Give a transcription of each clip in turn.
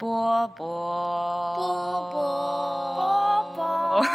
波波。波波。波，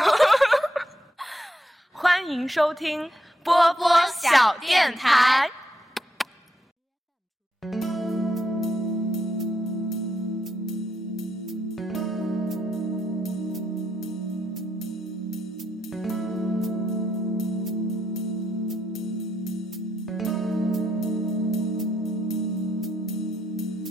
欢迎收听波波小电台。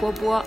波波。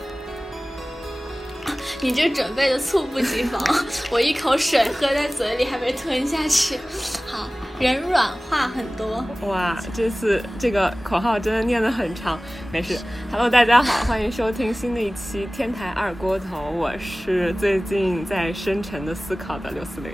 你这准备的猝不及防，我一口水喝在嘴里还没吞下去。好，人软话很多。哇，这次这个口号真的念得很长，没事。Hello，大家好，欢迎收听新的一期《天台二锅头》，我是最近在深沉的思考的刘思玲。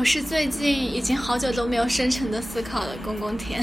我是最近已经好久都没有深沉的思考了公公田。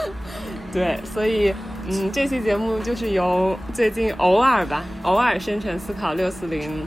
对，所以嗯，这期节目就是由最近偶尔吧，偶尔深沉思考六四零，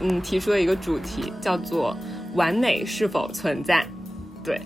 嗯，提出了一个主题，叫做“完美是否存在”。对，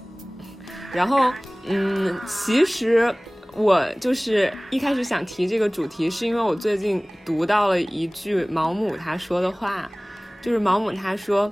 然后嗯，其实我就是一开始想提这个主题，是因为我最近读到了一句毛姆他说的话，就是毛姆他说，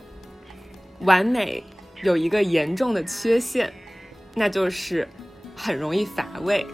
完美有一个严重的缺陷，那就是很容易乏味。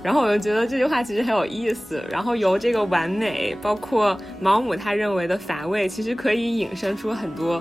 然后我就觉得这句话其实很有意思。然后由这个完美，包括毛姆他认为的乏味，其实可以引申出很多，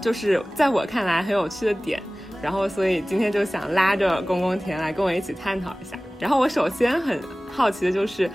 就是在我看来很有趣的点。然后所以今天就想拉着公公田来跟我一起探讨一下。然后我首先很好奇的就是，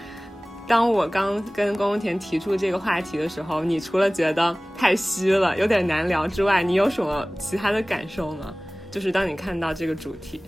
当我刚跟公公田提出这个话题的时候，你除了觉得太虚了，有点难聊之外，你有什么其他的感受吗？就是当你看到这个主题。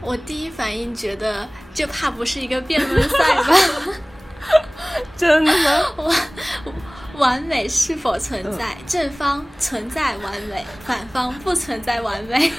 我第一反应觉得，这怕不是一个辩论赛吧？真的吗？完 完美是否存在？正方存在完美，反方不存在完美。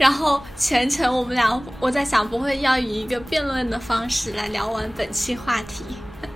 然后全程我们俩，我在想，不会要以一个辩论的方式来聊完本期话题。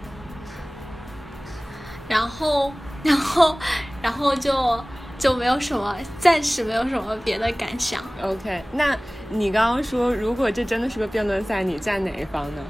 然后，然后，然后就就没有什么，暂时没有什么别的感想。OK，那你刚刚说，如果这真的是个辩论赛，你站哪一方呢？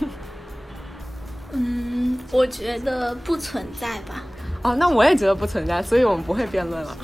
嗯，我觉得不存在吧。哦，那我也觉得不存在，所以我们不会辩论了。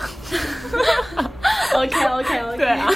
OK OK OK。对啊，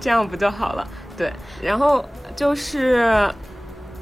这样不就好了？对，然后就是，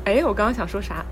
哎，我刚刚想说啥？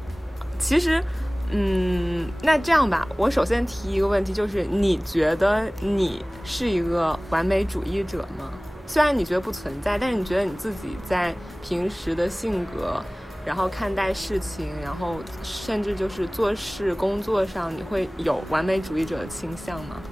其实，嗯，那这样吧，我首先提一个问题，就是你觉得你是一个完美主义者吗？虽然你觉得不存在，但是你觉得你自己在平时的性格，然后看待事情，然后甚至就是做事、工作上，你会有完美主义者的倾向吗？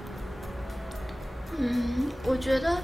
嗯，我觉得，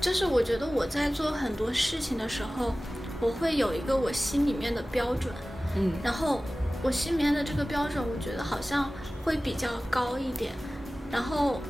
就是我觉得我在做很多事情的时候，我会有一个我心里面的标准，嗯然后我心里面的这个标准，我觉得好像会比较高一点，然后，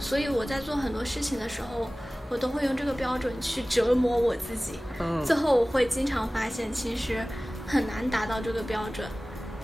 所以我在做很多事情的时候，我都会用这个标准去折磨我自己，嗯最后我会经常发现，其实很难达到这个标准，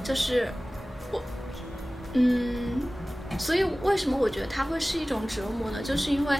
就是我，嗯，所以为什么我觉得它会是一种折磨呢？就是因为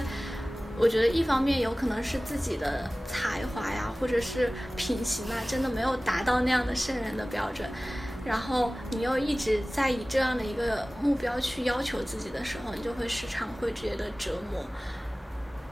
我觉得一方面有可能是自己的才华呀，或者是品行啊，真的没有达到那样的圣人的标准，然后你又一直在以这样的一个目标去要求自己的时候，你就会时常会觉得折磨。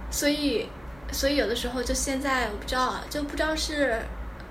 所以，所以有的时候就现在我不知道，就不知道是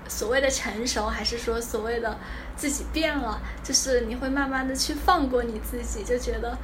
所谓的成熟，还是说所谓的自己变了，就是你会慢慢的去放过你自己，就觉得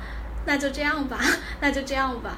那就这样吧，那就这样吧。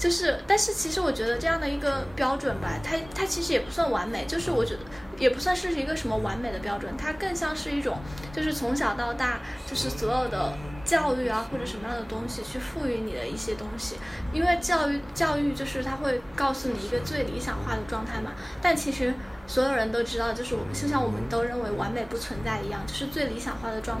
就是，但是其实我觉得这样的一个标准吧，它它其实也不算完美，就是我觉得也不算是一个什么完美的标准，它更像是一种，就是从小到大，就是所有的教育啊或者什么样的东西去赋予你的一些东西，因为教育教育就是它会告诉你一个最理想化的状态嘛，但其实。所有人都知道，就是我们就像我们都认为完美不存在一样，就是最理想化的状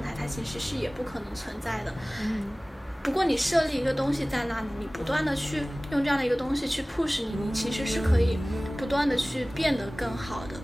态，它其实是也不可能存在的。不过你设立一个东西在那里，你不断的去用这样的一个东西去 push 你，你其实是可以不断的去变得更好的。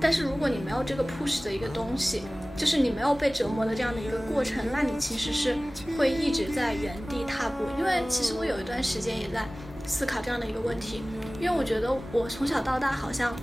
但是如果你没有这个 push 的一个东西，就是你没有被折磨的这样的一个过程，那你其实是会一直在原地踏步。因为其实我有一段时间也在思考这样的一个问题，因为我觉得我从小到大好像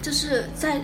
就是在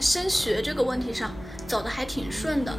升学这个问题上走的还挺顺的，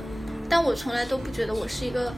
但我从来都不觉得我是一个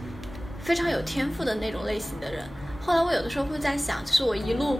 非常有天赋的那种类型的人。后来我有的时候会在想，就是我一路，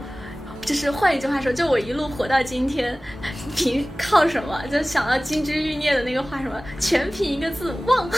就是换一句话说，就我一路活到今天，凭靠什么？就想到金枝玉孽的那个话，什么全凭一个字忘。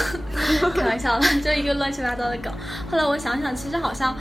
开玩笑的，就一个乱七八糟的梗。后来我想想，其实好像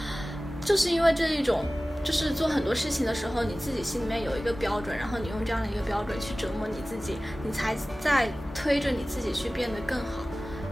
就是因为这一种。就是做很多事情的时候，你自己心里面有一个标准，然后你用这样的一个标准去折磨你自己，你才在推着你自己去变得更好。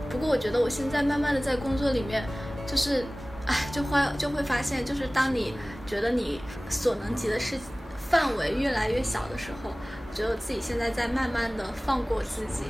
不过我觉得我现在慢慢的在工作里面，就是，哎，就会就会发现，就是当你觉得你所能及的事范围越来越小的时候，我觉得自己现在在慢慢的放过自己。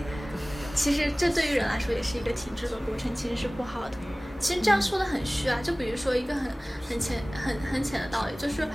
其实这对于人来说也是一个停滞的过程，其实是不好的。其实这样说的很虚啊，就比如说一个很很浅很很浅的道理，就是，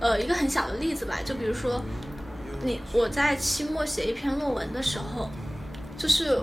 呃，一个很小的例子吧，就比如说，你我在期末写一篇论文的时候，就是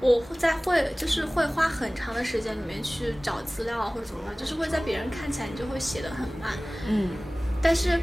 我会在会就是会花很长的时间里面去找资料啊或者怎么样，就是会在别人看起来你就会写的很慢，嗯，但是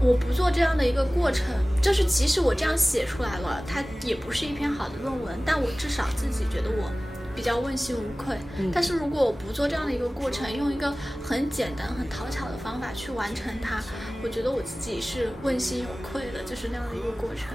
我不做这样的一个过程，就是即使我这样写出来了，它也不是一篇好的论文，但我至少自己觉得我比较问心无愧。嗯但是如果我不做这样的一个过程，用一个很简单、很讨巧的方法去完成它，我觉得我自己是问心有愧的，就是那样的一个过程。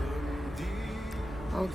OK，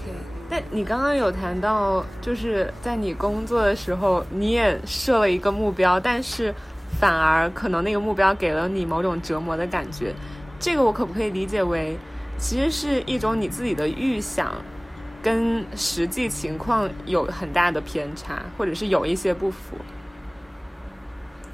那你刚刚有谈到，就是在你工作的时候，你也设了一个目标，但是反而可能那个目标给了你某种折磨的感觉。这个我可不可以理解为，其实是一种你自己的预想，跟实际情况有很大的偏差，或者是有一些不符？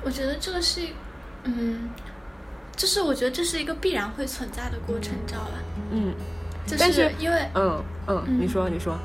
我觉得这个是，嗯，就是我觉得这是一个必然会存在的过程，你知道吧？嗯就但是因为嗯嗯，嗯你说你说，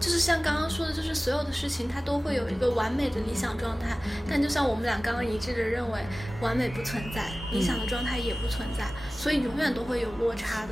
就是像刚刚说的，就是所有的事情它都会有一个完美的理想状态，但就像我们俩刚刚一致的认为，完美不存在，理想的状态也不存在，所以永远都会有落差的。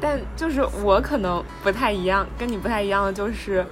但就是我可能不太一样，跟你不太一样的就是，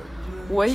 我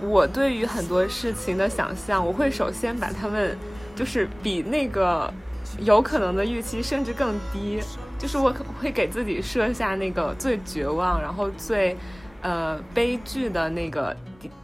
我对于很多事情的想象，我会首先把他们就是比那个有可能的预期甚至更低，就是我可会给自己设下那个最绝望，然后最呃悲剧的那个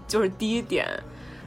就是低点，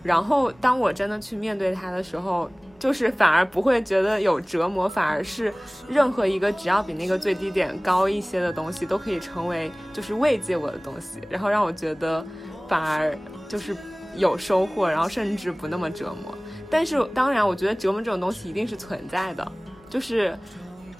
然后当我真的去面对它的时候。就是反而不会觉得有折磨，反而是任何一个只要比那个最低点高一些的东西，都可以成为就是慰藉我的东西，然后让我觉得反而就是有收获，然后甚至不那么折磨。但是当然，我觉得折磨这种东西一定是存在的，就是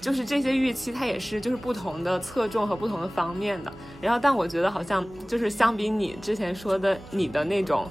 就是这些预期它也是就是不同的侧重和不同的方面的。然后，但我觉得好像就是相比你之前说的你的那种，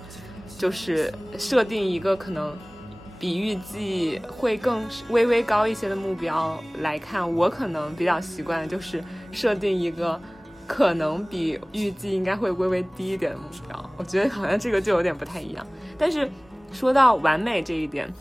就是设定一个可能。比预计会更微微高一些的目标来看，我可能比较习惯的就是设定一个可能比预计应该会微微低一点的目标。我觉得好像这个就有点不太一样。但是说到完美这一点，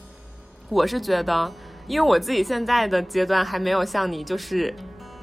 我是觉得，因为我自己现在的阶段还没有像你，就是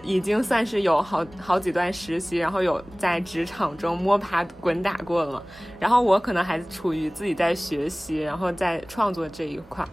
已经算是有好好几段实习，然后有在职场中摸爬滚打过了嘛。然后我可能还处于自己在学习，然后在创作这一块。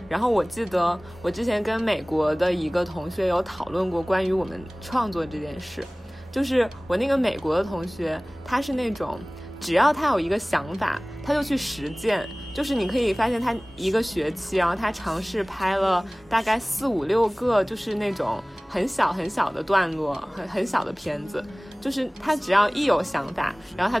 然后我记得我之前跟美国的一个同学有讨论过关于我们创作这件事，就是我那个美国的同学，他是那种只要他有一个想法，他就去实践，就是你可以发现他一个学期，然后他尝试拍了大概四五六个，就是那种很小很小的段落，很很小的片子。就是他只要一有想法，然后他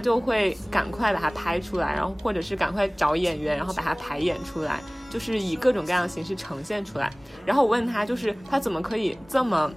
就会赶快把它拍出来，然后或者是赶快找演员，然后把它排演出来，就是以各种各样的形式呈现出来。然后我问他，就是他怎么可以这么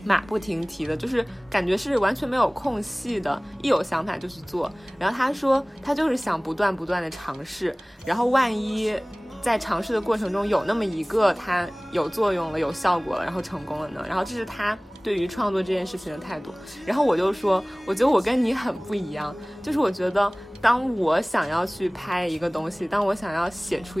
马不停蹄的，就是感觉是完全没有空隙的，一有想法就去做。然后他说，他就是想不断不断的尝试，然后万一在尝试的过程中有那么一个他有作用了、有效果了，然后成功了呢？然后这是他对于创作这件事情的态度。然后我就说，我觉得我跟你很不一样，就是我觉得当我想要去拍一个东西，当我想要写出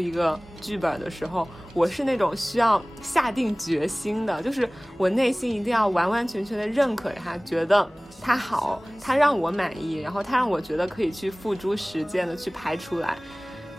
一个剧本的时候，我是那种需要下定决心的，就是我内心一定要完完全全的认可它，觉得它好，它让我满意，然后它让我觉得可以去付诸实践的去拍出来。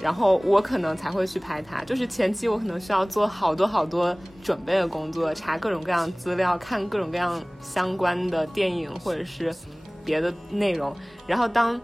然后我可能才会去拍它，就是前期我可能需要做好多好多准备的工作，查各种各样资料，看各种各样相关的电影或者是别的内容。然后当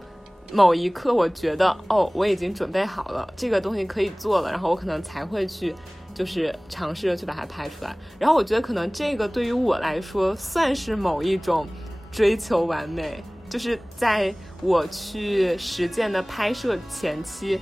某一刻我觉得哦，我已经准备好了，这个东西可以做了，然后我可能才会去就是尝试着去把它拍出来。然后我觉得可能这个对于我来说算是某一种追求完美，就是在我去实践的拍摄前期。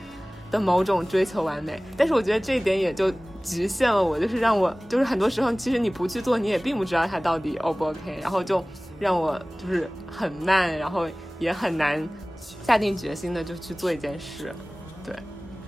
的某种追求完美，但是我觉得这一点也就局限了我，就是让我就是很多时候其实你不去做，你也并不知道它到底 O 不 OK，然后就让我就是很慢，然后也很难下定决心的就去做一件事，对，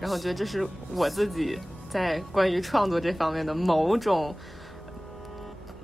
然后觉得这是我自己在关于创作这方面的某种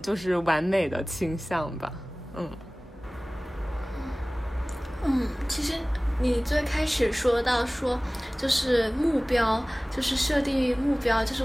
就是完美的倾向吧，嗯。嗯，其实你最开始说到说，就是目标，就是设定目标，就是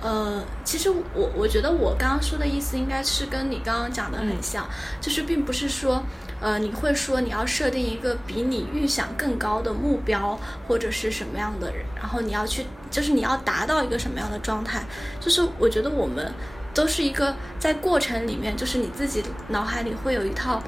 呃，其实我我觉得我刚刚说的意思应该是跟你刚刚讲的很像，就是并不是说呃你会说你要设定一个比你预想更高的目标或者是什么样的人，然后你要去就是你要达到一个什么样的状态，就是我觉得我们都是一个在过程里面，就是你自己脑海里会有一套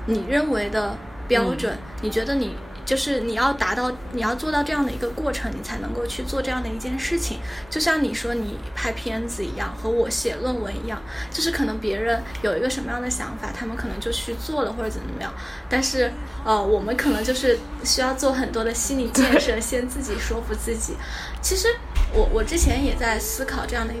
你认为的标准，你觉得你就是你要达到，你要做到这样的一个过程，你才能够去做这样的一件事情。就像你说你拍片子一样，和我写论文一样，就是可能别人有一个什么样的想法，他们可能就去做了或者怎么怎么样，但是呃，我们可能就是需要做很多的心理建设，先自己说服自己。其实我我之前也在思考这样的一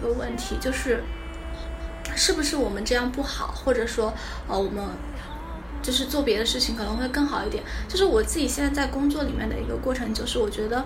个问题，就是是不是我们这样不好，或者说呃我们。就是做别的事情可能会更好一点。就是我自己现在在工作里面的一个过程，就是我觉得，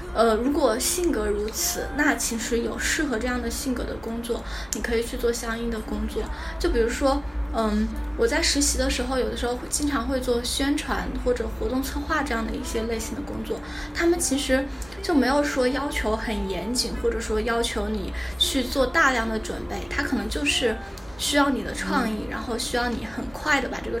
呃，如果性格如此，那其实有适合这样的性格的工作，你可以去做相应的工作。就比如说，嗯，我在实习的时候，有的时候经常会做宣传或者活动策划这样的一些类型的工作。他们其实就没有说要求很严谨，或者说要求你去做大量的准备，他可能就是。需要你的创意，然后需要你很快的把这个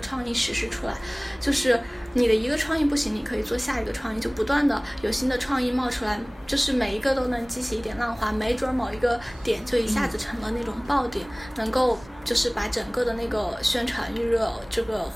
创意实施出来。就是你的一个创意不行，你可以做下一个创意，就不断的有新的创意冒出来，就是每一个都能激起一点浪花，没准某一个点就一下子成了那种爆点，能够就是把整个的那个宣传预热这个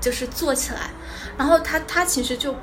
就是做起来。然后它它其实就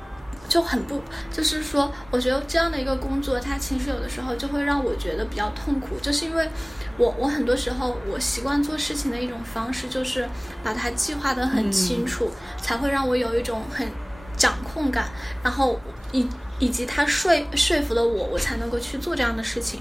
就很不，就是说，我觉得这样的一个工作，它其实有的时候就会让我觉得比较痛苦，就是因为。我我很多时候我习惯做事情的一种方式就是把它计划的很清楚，才会让我有一种很掌控感，然后以以及他说说服了我，我才能够去做这样的事情。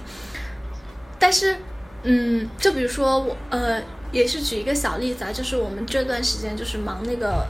但是，嗯，就比如说我呃，也是举一个小例子啊，就是我们这段时间就是忙那个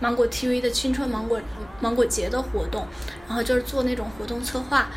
芒果 TV 的青春芒果芒果节的活动，然后就是做那种活动策划。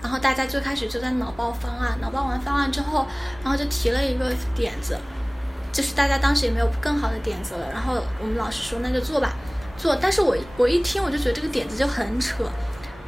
然后大家最开始就在脑爆方案，脑爆完方案之后，然后就提了一个点子，就是大家当时也没有更好的点子了。然后我们老师说那就做吧，做。但是我我一听我就觉得这个点子就很扯，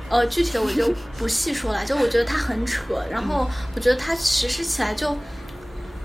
呃，具体的我就不细说了，就我觉得它很扯。然后我觉得它实施起来就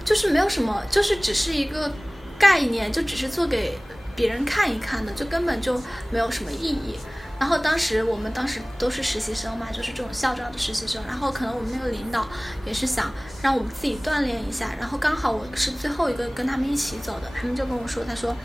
就是没有什么，就是只是一个概念，就只是做给别人看一看的，就根本就没有什么意义。然后当时我们当时都是实习生嘛，就是这种校招的实习生。然后可能我们那个领导也是想让我们自己锻炼一下。然后刚好我是最后一个跟他们一起走的，他们就跟我说，他说，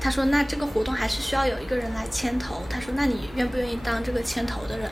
他说那这个活动还是需要有一个人来牵头。他说那你愿不愿意当这个牵头的人？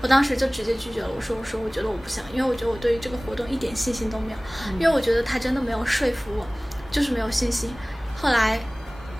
我当时就直接拒绝了，我说我说我觉得我不想，因为我觉得我对于这个活动一点信心都没有，因为我觉得他真的没有说服我，就是没有信心。后来，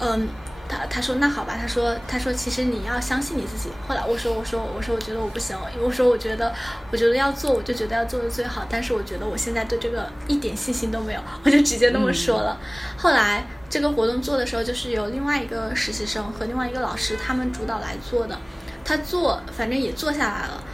嗯，他他说那好吧，他说他说其实你要相信你自己。后来我说我说我说我觉得我不行，我说我觉得我觉得要做我就觉得要做的最好，但是我觉得我现在对这个一点信心都没有，我就直接那么说了。后来这个活动做的时候，就是由另外一个实习生和另外一个老师他们主导来做的。他做反正也做下来了，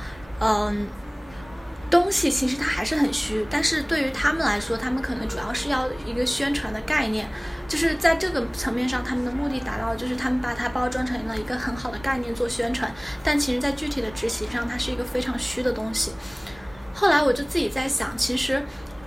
嗯，东西其实它还是很虚，但是对于他们来说，他们可能主要是要一个宣传的概念，就是在这个层面上，他们的目的达到，就是他们把它包装成了一个很好的概念做宣传，但其实在具体的执行上，它是一个非常虚的东西。后来我就自己在想，其实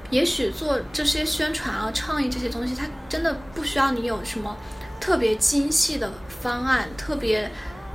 也许做这些宣传啊、创意这些东西，它真的不需要你有什么特别精细的方案，特别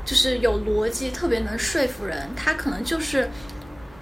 就是有逻辑，特别能说服人。它可能就是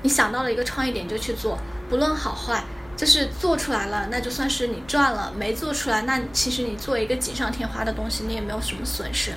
你想到了一个创意点就去做，不论好坏，就是做出来了，那就算是你赚了；没做出来，那其实你做一个锦上添花的东西，你也没有什么损失。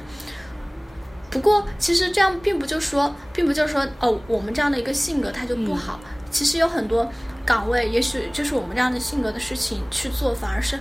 不过，其实这样并不就说，并不就说，哦，我们这样的一个性格它就不好。其实有很多岗位，也许就是我们这样的性格的事情去做，反而是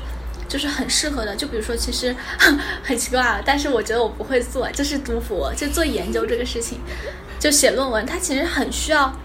就是很适合的。就比如说，其实 很奇怪啊，但是我觉得我不会做，就是读博，就做研究这个事情，就写论文，它其实很需要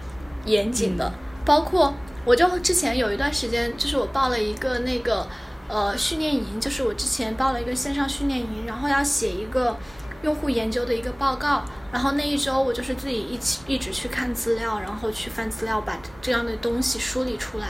严谨的。包括我就之前有一段时间，就是我报了一个那个呃训练营，就是我之前报了一个线上训练营，然后要写一个用户研究的一个报告，然后那一周我就是自己一起一直去看资料，然后去翻资料，把这样的东西梳理出来，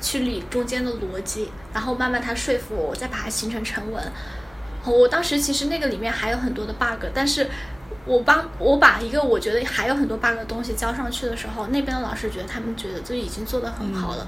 去理中间的逻辑，然后慢慢它说服我，我再把它形成成文。我当时其实那个里面还有很多的 bug，但是我帮我把一个我觉得还有很多 bug 的东西交上去的时候，那边的老师觉得他们觉得就已经做得很好了。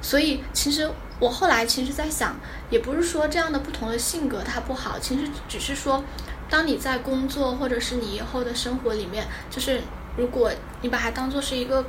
所以其实我后来其实在想，也不是说这样的不同的性格它不好，其实只是说，当你在工作或者是你以后的生活里面，就是如果你把它当做是一个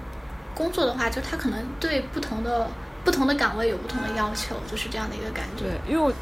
工作的话，就它可能对不同的不同的岗位有不同的要求，就是这样的一个感觉。对，因为我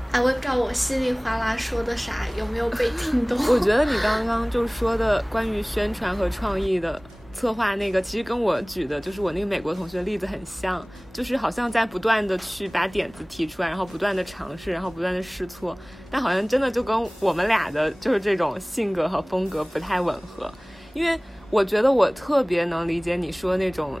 哎，我也不知道我稀里哗啦说的啥有没有被听懂。我觉得你刚刚就说的关于宣传和创意的策划那个，其实跟我举的就是我那个美国同学的例子很像，就是好像在不断的去把点子提出来，然后不断的尝试，然后不断的试错，但好像真的就跟我们俩的就是这种性格和风格不太吻合。因为我觉得我特别能理解你说那种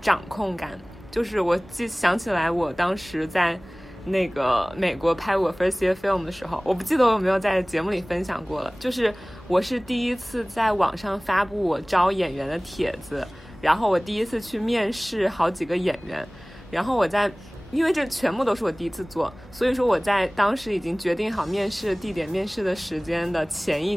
掌控感，就是我记想起来我当时在。那个美国拍我 first year film 的时候，我不记得我有没有在节目里分享过了。就是我是第一次在网上发布我招演员的帖子，然后我第一次去面试好几个演员，然后我在，因为这全部都是我第一次做，所以说我在当时已经决定好面试地点、面试的时间的前一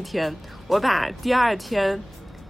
天，我把第二天。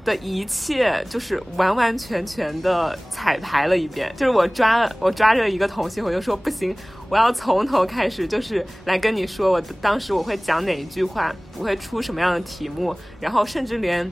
的一切就是完完全全的彩排了一遍，就是我抓了我抓着一个同学，我就说不行，我要从头开始，就是来跟你说，我当时我会讲哪一句话，我会出什么样的题目，然后甚至连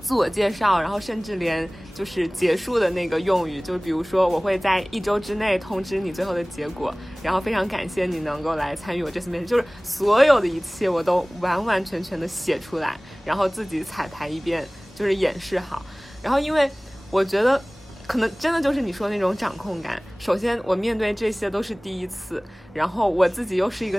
自我介绍，然后甚至连就是结束的那个用语，就是比如说我会在一周之内通知你最后的结果，然后非常感谢你能够来参与我这次面试，就是所有的一切我都完完全全的写出来，然后自己彩排一遍。就是演示好，然后因为我觉得可能真的就是你说那种掌控感。首先，我面对这些都是第一次，然后我自己又是一个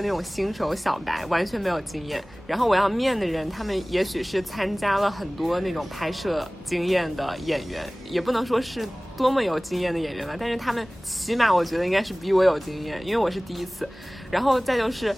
那种新手小白，完全没有经验。然后我要面的人，他们也许是参加了很多那种拍摄经验的演员，也不能说是多么有经验的演员吧，但是他们起码我觉得应该是比我有经验，因为我是第一次。然后再就是。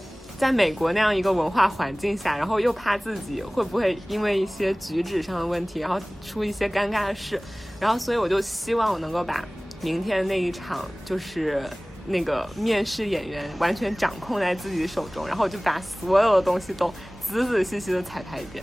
在美国那样一个文化环境下，然后又怕自己会不会因为一些举止上的问题，然后出一些尴尬的事，然后所以我就希望我能够把明天那一场就是那个面试演员完全掌控在自己手中，然后就把所有的东西都仔仔细细的彩排一遍。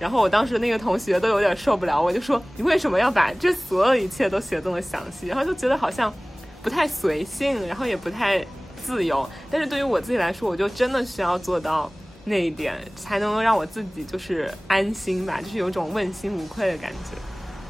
然后我当时那个同学都有点受不了，我就说你为什么要把这所有一切都写这么详细？然后就觉得好像不太随性，然后也不太。自由，但是对于我自己来说，我就真的需要做到那一点，才能够让我自己就是安心吧，就是有种问心无愧的感觉。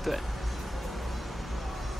对，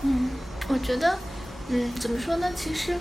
嗯，我觉得，嗯，怎么说呢？其实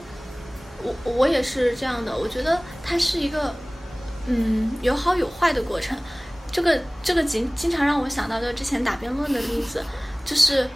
我我也是这样的，我觉得它是一个，嗯，有好有坏的过程。这个这个经经常让我想到，就之前打辩论的例子，就是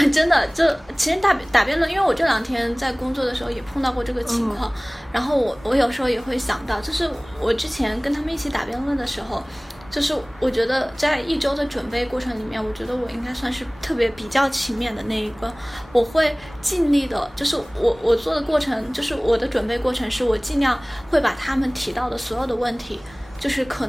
真的，就其实打打辩论，因为我这两天在工作的时候也碰到过这个情况，然后我我有时候也会想到，就是我之前跟他们一起打辩论的时候，就是我觉得在一周的准备过程里面，我觉得我应该算是特别比较勤勉的那一个，我会尽力的，就是我我做的过程，就是我的准备过程，是我尽量会把他们提到的所有的问题，就是可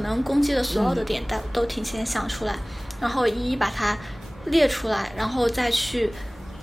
能攻击的所有的点都都提前想出来，然后一一把它列出来，然后再去。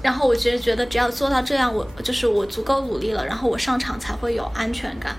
然后我觉得觉得只要做到这样，我就是我足够努力了，然后我上场才会有安全感。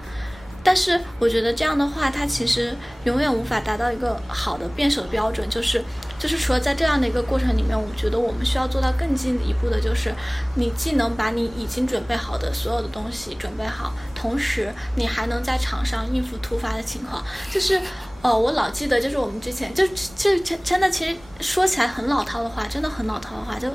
但是我觉得这样的话，它其实永远无法达到一个好的辩手标准，就是就是除了在这样的一个过程里面，我觉得我们需要做到更进一步的，就是你既能把你已经准备好的所有的东西准备好，同时你还能在场上应付突发的情况，就是。哦，我老记得，就是我们之前就就真真的，其实说起来很老套的话，真的很老套的话，就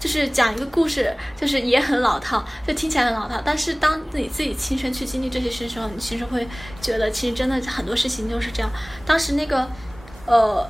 就是讲一个故事，就是也很老套，就听起来很老套。但是当你自己亲身去经历这些事的时候，你其实会觉得，其实真的很多事情就是这样。当时那个，呃，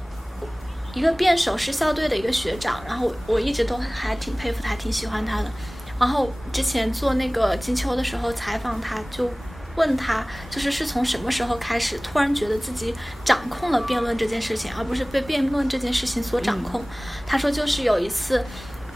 一个辩手是校队的一个学长，然后我一直都还挺佩服他，挺喜欢他的。然后之前做那个金秋的时候采访他，就。问他就是是从什么时候开始突然觉得自己掌控了辩论这件事情，而不是被辩论这件事情所掌控。他说就是有一次，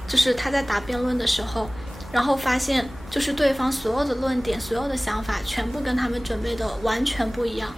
就是他在答辩论的时候，然后发现就是对方所有的论点、所有的想法全部跟他们准备的完全不一样，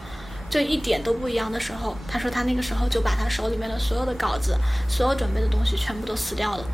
就一点都不一样的时候，他说他那个时候就把他手里面的所有的稿子、所有准备的东西全部都撕掉了，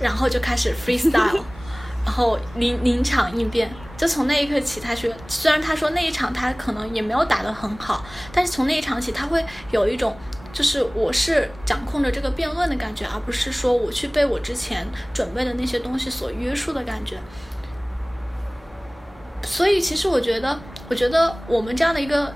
然后就开始 freestyle，然后临临场应变。就从那一刻起，他说，虽然他说那一场他可能也没有打得很好，但是从那一场起，他会有一种就是我是掌控着这个辩论的感觉，而不是说我去被我之前准备的那些东西所约束的感觉。所以，其实我觉得，我觉得我们这样的一个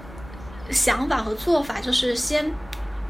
想法和做法，就是先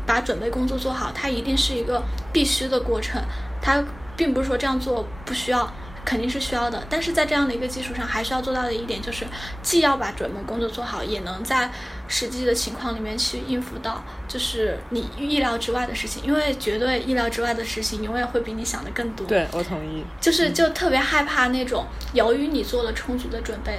把准备工作做好，它一定是一个必须的过程，它并不是说这样做不需要。肯定是需要的，但是在这样的一个基础上，还需要做到的一点就是，既要把准备工作做好，也能在实际的情况里面去应付到，就是你意料之外的事情。因为绝对意料之外的事情，永远会比你想的更多。对我同意。就是就特别害怕那种由于你做了充足的准备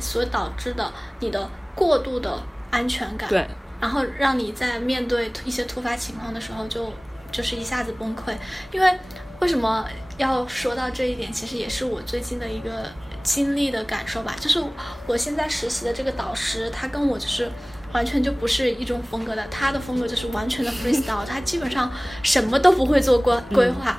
所导致的你的过度的安全感。对。然后让你在面对一些突发情况的时候，就就是一下子崩溃。因为为什么？要说到这一点，其实也是我最近的一个经历的感受吧。就是我现在实习的这个导师，他跟我就是完全就不是一种风格的。他的风格就是完全的 freestyle，他基本上什么都不会做规规划，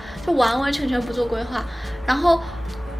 就完完全全不做规划。然后，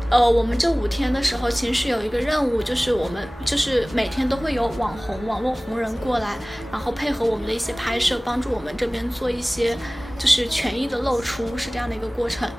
呃，我们这五天的时候，其实是有一个任务，就是我们就是每天都会有网红、网络红人过来，然后配合我们的一些拍摄，帮助我们这边做一些就是权益的露出，是这样的一个过程。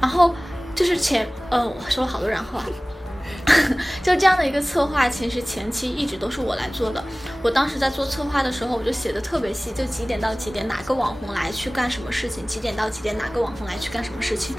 然后就是前，呃，我说了好多然后啊，就这样的一个策划，其实前期一直都是我来做的。我当时在做策划的时候，我就写的特别细，就几点到几点哪个网红来去干什么事情，几点到几点哪个网红来去干什么事情。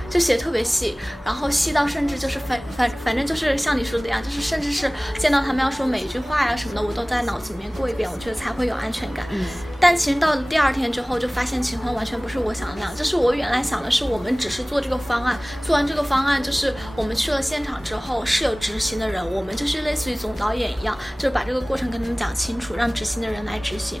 就写特别细，然后细到甚至就是反反反正就是像你说的一样，就是甚至是见到他们要说每一句话呀什么的，我都在脑子里面过一遍，我觉得才会有安全感。嗯。但其实到了第二天之后，就发现情况完全不是我想的那样。就是我原来想的是，我们只是做这个方案，做完这个方案，就是我们去了现场之后是有执行的人，我们就是类似于总导演一样，就是把这个过程跟他们讲清楚，让执行的人来执行。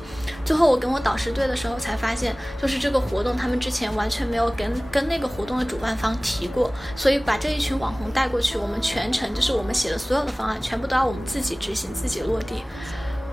最后我跟我导师对的时候，才发现就是这个活动他们之前完全没有跟跟那个活动的主办。方提过，所以把这一群网红带过去，我们全程就是我们写的所有的方案，全部都要我们自己执行、自己落地。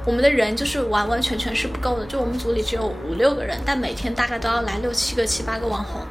我们的人就是完完全全是不够的，就我们组里只有五六个人，但每天大概都要来六七个、七八个网红。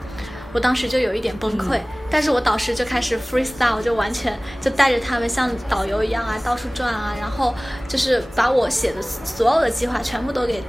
我当时就有一点崩溃，但是我导师就开始 freestyle，就完全就带着他们像导游一样啊，到处转啊，然后就是把我写的所有的计划全部都给。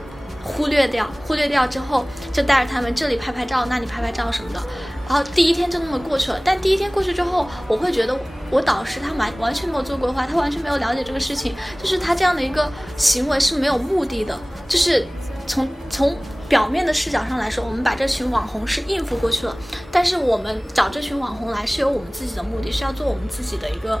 忽略掉，忽略掉之后，就带着他们这里拍拍照，那里拍拍照什么的，然后第一天就那么过去了。但第一天过去之后，我会觉得我导师他完完全没有做规划，他完全没有了解这个事情，就是他这样的一个行为是没有目的的。就是从从表面的视角上来说，我们把这群网红是应付过去了，但是我们找这群网红来是有我们自己的目的，是要做我们自己的一个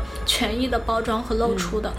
权益的包装和露出的。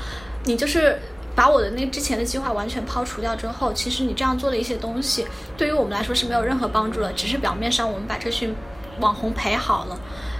你就是。把我的那之前的计划完全抛除掉之后，其实你这样做的一些东西，对于我们来说是没有任何帮助的，只是表面上我们把这群网红陪好了，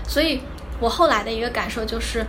所以我后来的一个感受就是。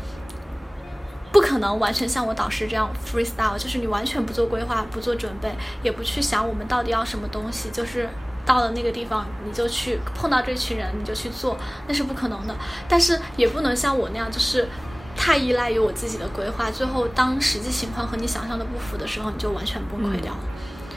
不可能完全像我导师这样 freestyle，就是你完全不做规划、不做准备，也不去想我们到底要什么东西，就是到了那个地方你就去碰到这群人你就去做，那是不可能的。但是也不能像我那样，就是太依赖于我自己的规划，最后当实际情况和你想象的不符的时候，你就完全崩溃掉了。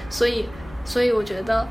所以，所以我觉得，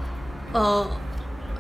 呃。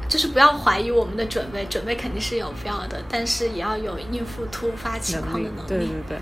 就是不要怀疑我们的准备，准备肯定是有必要的，但是也要有应付突发情况的能力。对对对，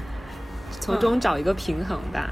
从中找一个平衡吧。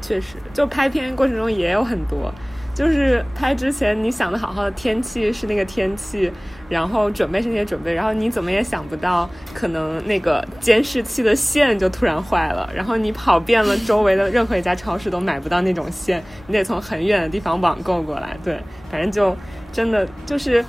确实，就拍片过程中也有很多，就是拍之前你想的好好的天气是那个天气，然后准备是那些准备，然后你怎么也想不到，可能那个监视器的线就突然坏了，然后你跑遍了周围的任何一家超市都买不到那种线，你得从很远的地方网购过来。对，反正就真的就是。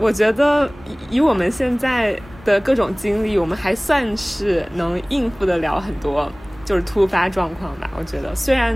我觉得以我们现在的各种经历，我们还算是能应付得了很多就是突发状况吧。我觉得虽然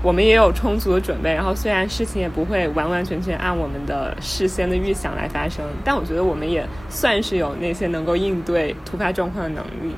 我们也有充足的准备，然后虽然事情也不会完完全全按我们的事先的预想来发生，但我觉得我们也算是有那些能够应对突发状况的能力。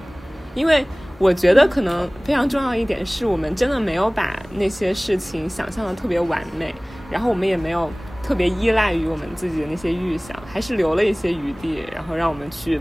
因为我觉得可能非常重要一点是我们真的没有把那些事情想象的特别完美，然后我们也没有。特别依赖于我们自己的那些预想，还是留了一些余地，然后让我们去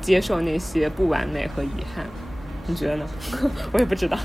接受那些不完美和遗憾。你觉得呢？我也不知道。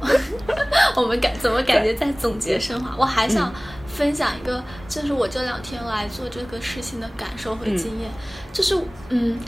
我们感怎么感觉在总结升华？我还想分享一个，就是我这两天来做这个事情的感受和经验，就是嗯，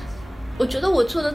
我觉得我做的，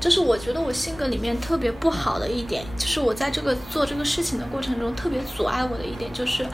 就是我觉得我性格里面特别不好的一点，就是我在这个做这个事情的过程中特别阻碍我的一点就是。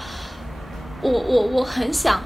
我我我很想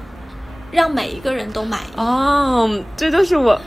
让每一个人都满意哦，这就是我。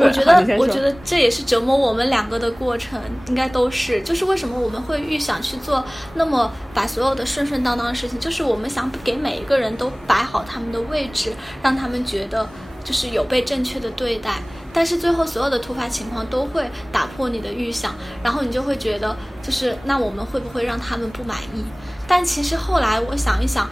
我觉得，我觉得这也是折磨我们两个的过程，应该都是。就是为什么我们会预想去做那么把所有的顺顺当当的事情，就是我们想给每一个人都摆好他们的位置，让他们觉得就是有被正确的对待。但是最后所有的突发情况都会打破你的预想，然后你就会觉得，就是那我们会不会让他们不满意？但其实后来我想一想，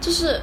就是。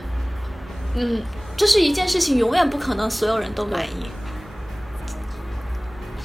嗯，就是一件事情，永远不可能所有人都满意，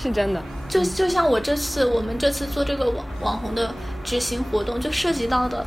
是真的。就就像我这次，我们这次做这个网网红的执行活动，就涉及到的。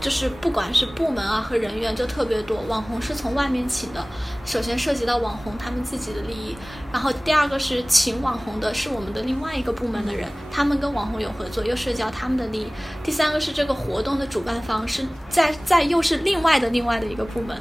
就是不管是部门啊和人员就特别多，网红是从外面请的，首先涉及到网红他们自己的利益，然后第二个是请网红的是我们的另外一个部门的人，他们跟网红有合作，又涉及到他们的利益，第三个是这个活动的主办方是在在又是另外的另外的一个部门，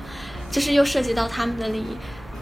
就是又涉及到他们的利益。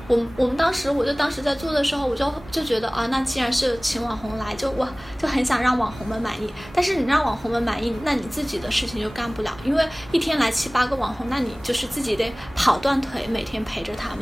我我们当时，我就当时在做的时候，我就就觉得啊，那既然是请网红来，就我就很想让网红们满意。但是你让网红们满意，那你自己的事情就干不了，因为一天来七八个网红，那你就是自己得跑断腿，每天陪着他们，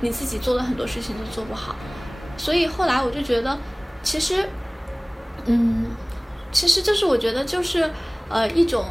你自己做的很多事情都做不好。所以后来我就觉得，其实，嗯，其实就是我觉得就是呃一种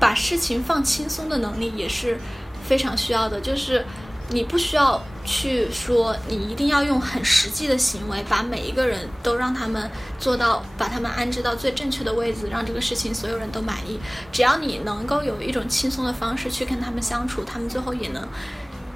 把事情放轻松的能力也是非常需要的，就是你不需要。去说，你一定要用很实际的行为，把每一个人都让他们做到，把他们安置到最正确的位置，让这个事情所有人都满意。只要你能够有一种轻松的方式去跟他们相处，他们最后也能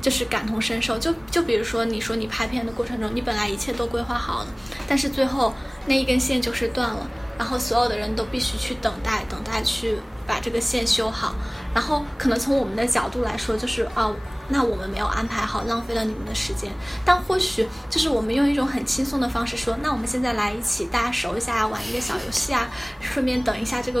就是感同身受。就就比如说，你说你拍片的过程中，你本来一切都规划好了，但是最后那一根线就是断了，然后所有的人都必须去等待，等待去把这个线修好。然后可能从我们的角度来说，就是啊。那我们没有安排好，浪费了你们的时间。但或许就是我们用一种很轻松的方式说，那我们现在来一起，大家熟一下，玩一个小游戏啊，顺便等一下这个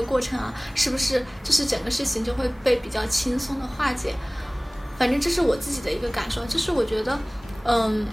过程啊，是不是就是整个事情就会被比较轻松的化解？反正这是我自己的一个感受，就是我觉得，嗯，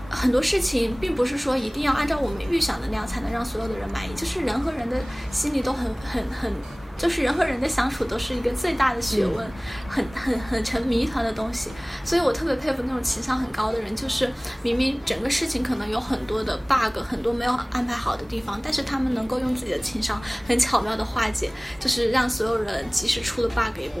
很多事情并不是说一定要按照我们预想的那样才能让所有的人满意，就是人和人的心里都很很很。就是人和人的相处都是一个最大的学问，很很很成谜团的东西，所以我特别佩服那种情商很高的人，就是明明整个事情可能有很多的 bug，很多没有安排好的地方，但是他们能够用自己的情商很巧妙的化解，就是让所有人即使出了 bug 也不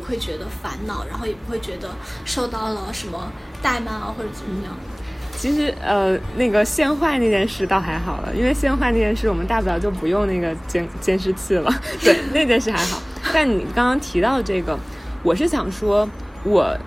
会觉得烦恼，然后也不会觉得受到了什么怠慢啊或者怎么样。其实，呃，那个线坏那件事倒还好了，因为线坏那件事，我们大不了就不用那个监监视器了。对，那件事还好。但你刚刚提到这个，我是想说，我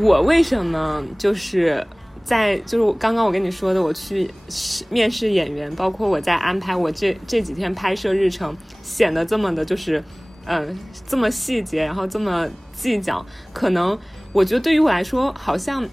我为什么就是在就是刚刚我跟你说的，我去试面试演员，包括我在安排我这这几天拍摄日程，显得这么的就是，嗯、这么细节，然后这么计较，可能我觉得对于我来说，好像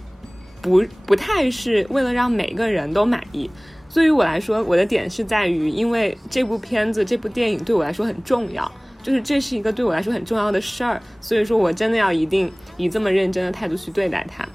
不不太是为了让每个人都满意。对于我来说，我的点是在于，因为这部片子、这部电影对我来说很重要，就是这是一个对我来说很重要的事儿，所以说我真的要一定以这么认真的态度去对待它。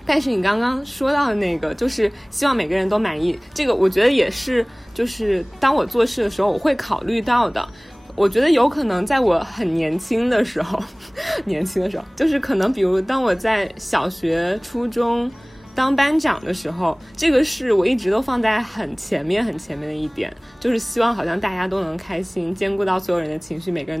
但是你刚刚说到的那个，就是希望每个人都满意，这个我觉得也是，就是当我做事的时候我会考虑到的。我觉得有可能在我很年轻的时候，年轻的时候，就是可能比如当我在小学、初中当班长的时候，这个是我一直都放在很前面、很前面的一点，就是希望好像大家都能开心，兼顾到所有人的情绪，每个人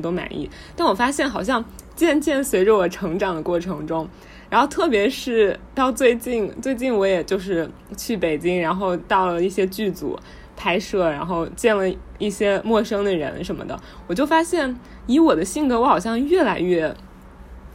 都满意。但我发现好像渐渐随着我成长的过程中，然后特别是到最近，最近我也就是去北京，然后到了一些剧组拍摄，然后见了一些陌生的人什么的，我就发现以我的性格，我好像越来越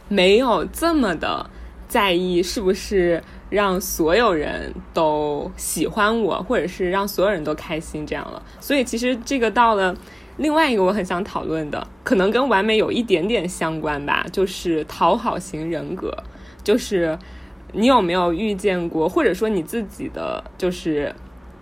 没有这么的在意是不是让所有人都喜欢我，或者是让所有人都开心这样了。所以其实这个到了。另外一个我很想讨论的，可能跟完美有一点点相关吧，就是讨好型人格。就是你有没有遇见过，或者说你自己的，就是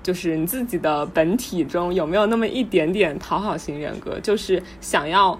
就是你自己的本体中有没有那么一点点讨好型人格？就是想要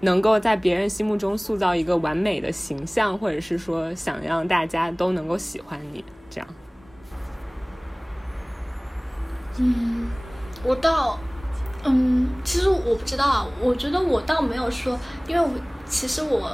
能够在别人心目中塑造一个完美的形象，或者是说想让大家都能够喜欢你，这样。嗯，我倒，嗯，其实我不知道啊，我觉得我倒没有说，因为我其实我，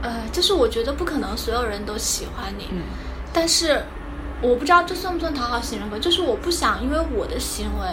呃，就是我觉得不可能所有人都喜欢你，嗯但是我不知道这算不算讨好型人格，就是我不想因为我的行为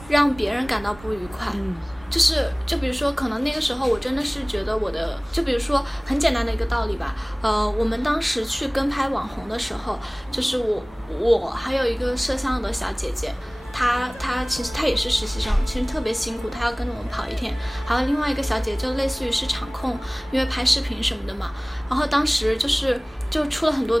让别人感到不愉快，嗯就是就比如说，可能那个时候我真的是觉得我的，就比如说很简单的一个道理吧，呃，我们当时去跟拍网红的时候，就是我我还有一个摄像的小姐姐。她她其实她也是实习生，其实特别辛苦，她要跟着我们跑一天。还有另外一个小姐，就类似于是场控，因为拍视频什么的嘛。然后当时就是就出了很多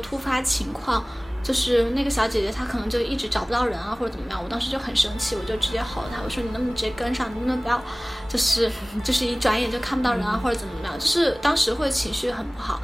突发情况，就是那个小姐姐她可能就一直找不到人啊，或者怎么样。我当时就很生气，我就直接吼她，我说你能不能直接跟上，能不能不要，就是就是一转眼就看不到人啊，或者怎么样。就是当时会情绪很不好。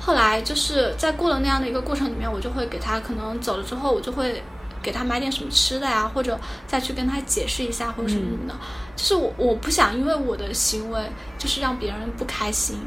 后来就是在过了那样的一个过程里面，我就会给她可能走了之后，我就会给她买点什么吃的呀，或者再去跟她解释一下或者什么什么的。就是我我不想因为我的行为就是让别人不开心，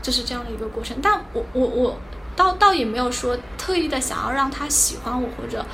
就是这样的一个过程。但我我我倒倒也没有说特意的想要让他喜欢我或者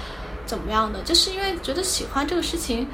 怎么样的，就是因为觉得喜欢这个事情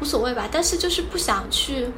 无所谓吧，但是就是不想去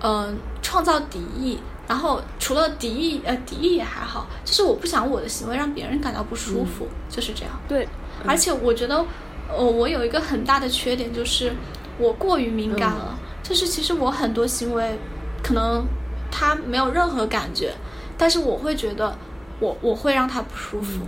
嗯、创造敌意。然后除了敌意，呃，敌意也还好，就是我不想我的行为让别人感到不舒服，就是这样。对，而且我觉得，呃，我有一个很大的缺点，就是我过于敏感了。就是其实我很多行为，可能他没有任何感觉，但是我会觉得我我会让他不舒服，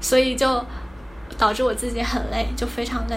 所以就导致我自己很累，就非常累。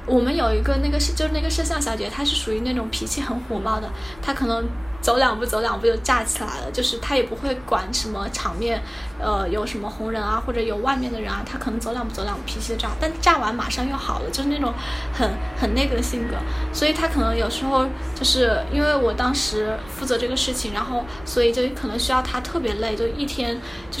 我们有一个那个是就是那个摄像小姐，她是属于那种脾气很火爆的，她可能走两步走两步就炸起来了，就是他也不会管什么场面，呃，有什么红人啊，或者有外面的人啊，他可能走两步走两步脾气就炸，但炸完马上又好了，就是那种很很那个的性格，所以他可能有时候就是因为我当时负责这个事情，然后所以就可能需要他特别累，就一天就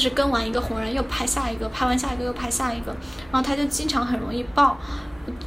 是跟完一个红人又拍下一个，拍完下一个又拍下一个，然后他就经常很容易爆。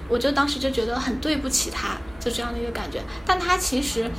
我就当时就觉得很对不起他，就这样的一个感觉。但他其实，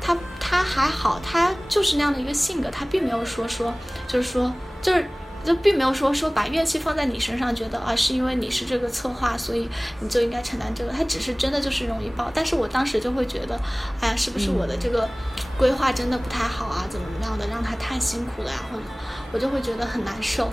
他他还好，他就是那样的一个性格，他并没有说说，就是说，就是就并没有说说把怨气放在你身上，觉得啊是因为你是这个策划，所以你就应该承担这个。他只是真的就是容易爆。但是我当时就会觉得，哎呀，是不是我的这个规划真的不太好啊？怎么怎么样的，让他太辛苦了呀？或者我就会觉得很难受，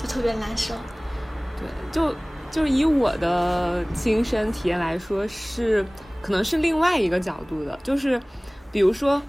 就特别难受。对，就就是以我的亲身体验来说，是可能是另外一个角度的，就是比如说，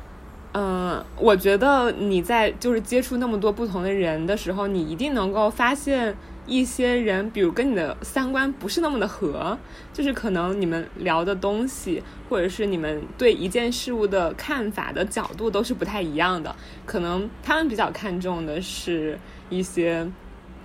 嗯、我觉得你在就是接触那么多不同的人的时候，你一定能够发现一些人，比如跟你的三观不是那么的合，就是可能你们聊的东西，或者是你们对一件事物的看法的角度都是不太一样的，可能他们比较看重的是一些。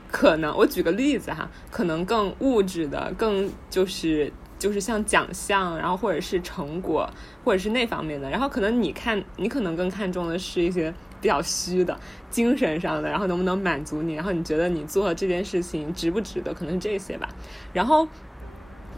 可能我举个例子哈，可能更物质的，更就是就是像奖项，然后或者是成果，或者是那方面的，然后可能你看你可能更看重的是一些比较虚的精神上的，然后能不能满足你，然后你觉得你做这件事情值不值得，可能是这些吧。然后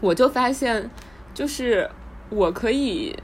我就发现，就是我可以，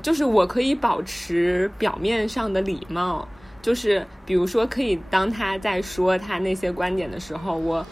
就是我可以保持表面上的礼貌。就是比如说，可以当他在说他那些观点的时候，我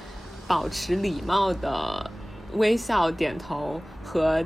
保持礼貌的微笑、点头和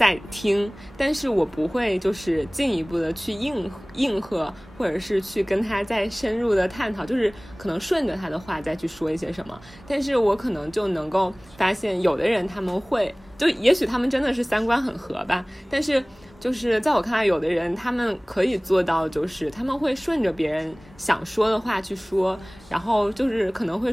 在听，但是我不会就是进一步的去应应和，或者是去跟他再深入的探讨，就是可能顺着他的话再去说一些什么。但是我可能就能够发现，有的人他们会，就也许他们真的是三观很合吧，但是。就是在我看来，有的人他们可以做到，就是他们会顺着别人想说的话去说，然后就是可能会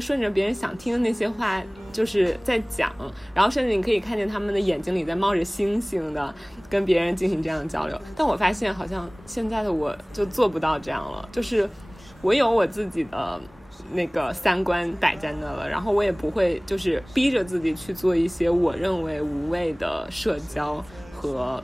顺着别人想听的那些话，就是在讲，然后甚至你可以看见他们的眼睛里在冒着星星的跟别人进行这样的交流。但我发现，好像现在的我就做不到这样了，就是我有我自己的那个三观摆在那了，然后我也不会就是逼着自己去做一些我认为无谓的社交和。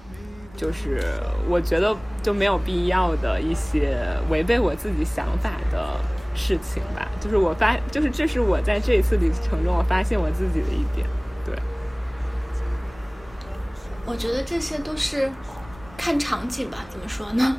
就是我觉得就没有必要的一些违背我自己想法的事情吧。就是我发，就是这是我在这一次旅程中我发现我自己的一点。对，我觉得这些都是看场景吧。怎么说呢？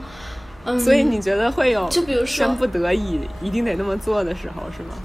嗯，所以你觉得会有就比如说生不得已一定得那么做的时候是吗？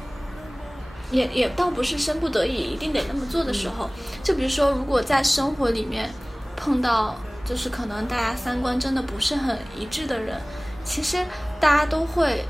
也也倒不是生不得已一定得那么做的时候。就比如说，如果在生活里面碰到。就是可能大家三观真的不是很一致的人，其实大家都会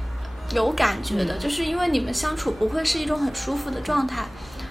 有感觉的，就是因为你们相处不会是一种很舒服的状态，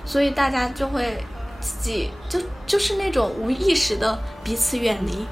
所以大家就会自己就就是那种无意识的彼此远离，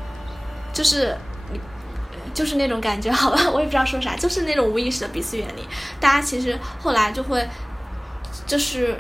就是就是那种感觉，好吧，我也不知道说啥，就是那种无意识的彼此远离，大家其实后来就会就是。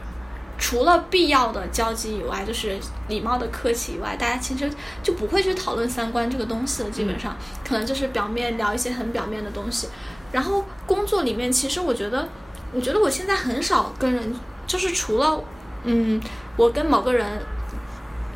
除了必要的交集以外，就是礼貌的客气以外，大家其实就不会去讨论三观这个东西了。基本上，可能就是表面聊一些很表面的东西。然后工作里面，其实我觉得，我觉得我现在很少跟人，就是除了，嗯，我跟某个人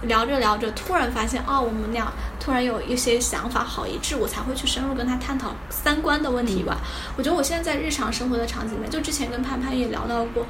聊着聊着，突然发现，哦，我们俩突然有一些想法好一致，我才会去深入跟他探讨三观的问题吧。我觉得我现在在日常生活的场景里面，就之前跟潘潘也聊到过。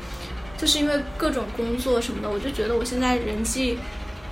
就是因为各种工作什么的，我就觉得我现在人际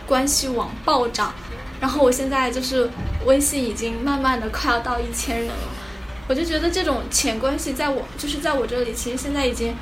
关系网暴涨，然后我现在就是微信已经慢慢的快要到一千人了，我就觉得这种浅关系在我就是在我这里，其实现在已经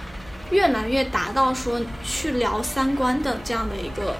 越来越达到说去聊三观的这样的一个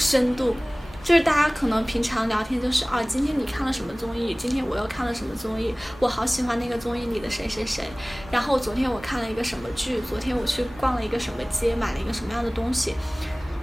深度。就是大家可能平常聊天就是啊，今天你看了什么综艺？今天我又看了什么综艺？我好喜欢那个综艺里的谁谁谁。然后昨天我看了一个什么剧？昨天我去逛了一个什么街，买了一个什么样的东西？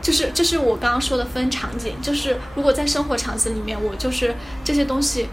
就是这是我刚刚说的分场景，就是如果在生活场景里面，我就是这些东西，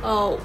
呃，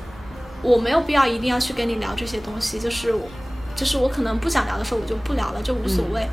我没有必要一定要去跟你聊这些东西，就是我就是我可能不想聊的时候，我就不聊了，就无所谓。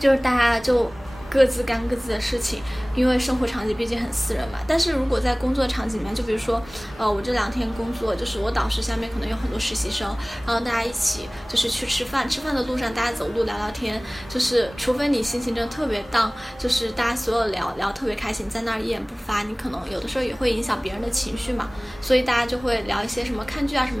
就是大家就。各自干各自的事情，因为生活场景毕竟很私人嘛。但是如果在工作场景里面，就比如说，呃，我这两天工作，就是我导师下面可能有很多实习生，然后大家一起就是去吃饭，吃饭的路上大家走路聊聊天，就是除非你心情真的特别荡，就是大家所有聊聊特别开心，在那儿一言不发，你可能有的时候也会影响别人的情绪嘛。所以大家就会聊一些什么看剧啊什么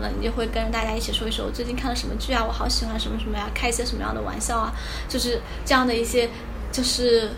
的，你就会跟着大家一起说一说我最近看了什么剧啊，我好喜欢什么什么呀，开一些什么样的玩笑啊，就是这样的一些。就是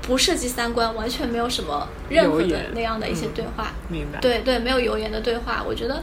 不涉及三观，完全没有什么任何的那样的一些对话，明白？对对，没有油盐的对话，我觉得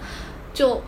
就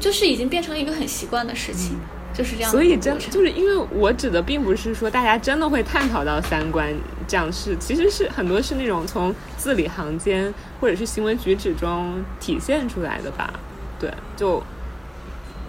就是已经变成了一个很习惯的事情，就是这样。所以真就是因为我指的并不是说大家真的会探讨到三观这样是，其实是很多是那种从字里行间或者是行为举止中体现出来的吧？对，就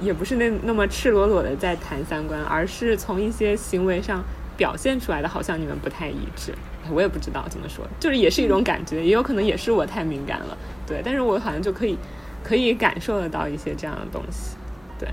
也不是那那么赤裸裸的在谈三观，而是从一些行为上。表现出来的好像你们不太一致，我也不知道怎么说，就是也是一种感觉，也有可能也是我太敏感了，对，但是我好像就可以可以感受得到一些这样的东西，对，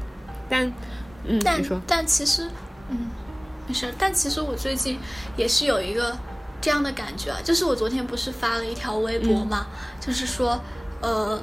但嗯，但但其实嗯没事，但其实我最近也是有一个这样的感觉啊，就是我昨天不是发了一条微博嘛，就是说呃。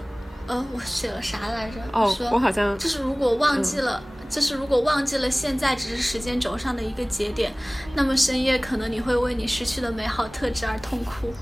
呃，我写了啥来着？哦，说我好像就是如果忘记了就是如果忘记了现在只是时间轴上的一个节点，那么深夜可能你会为你失去的美好特质而痛哭。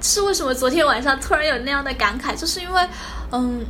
是为什么昨天晚上突然有那样的感慨？就是因为，嗯，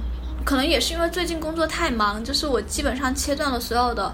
可能也是因为最近工作太忙，就是我基本上切断了所有的。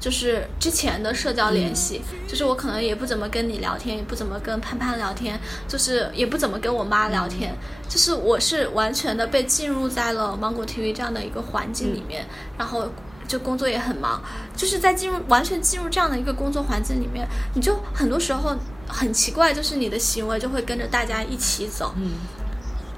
就是之前的社交联系，就是我可能也不怎么跟你聊天，也不怎么跟潘潘聊天，就是也不怎么跟我妈聊天，就是我是完全的被进入在了芒果 TV 这样的一个环境里面，然后就工作也很忙，就是在进入完全进入这样的一个工作环境里面，你就很多时候很奇怪，就是你的行为就会跟着大家一起走，嗯，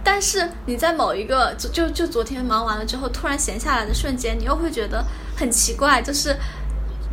但是你在某一个就就就昨天忙完了之后，突然闲下来的瞬间，你又会觉得很奇怪，就是。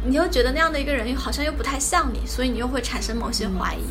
你又觉得那样的一个人好像又不太像你，所以你又会产生某些怀疑。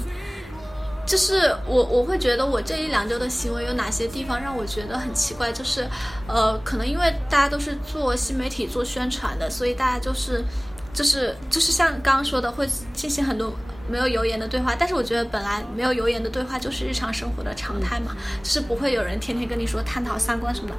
就是我我会觉得我这一两周的行为有哪些地方让我觉得很奇怪？就是，呃，可能因为大家都是做新媒体做宣传的，所以大家就是，就是就是像刚刚说的，会进行很多没有油盐的对话。但是我觉得本来没有油盐的对话就是日常生活的常态嘛，就是不会有人天天跟你说探讨三观什么的。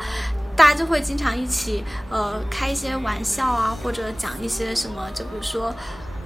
大家就会经常一起，呃，开一些玩笑啊，或者讲一些什么，就比如说，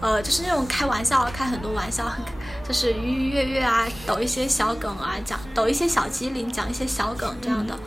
呃，就是那种开玩笑，开很多玩笑，很就是愉愉悦悦啊，抖一些小梗啊，讲抖一些小机灵，讲一些小梗这样的。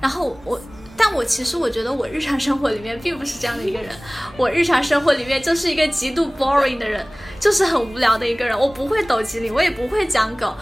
然后我，但我其实我觉得我日常生活里面并不是这样的一个人，我日常生活里面就是一个极度 boring 的人，就是很无聊的一个人。我不会抖机灵，我也不会讲梗，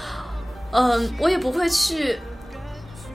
嗯，我也不会去。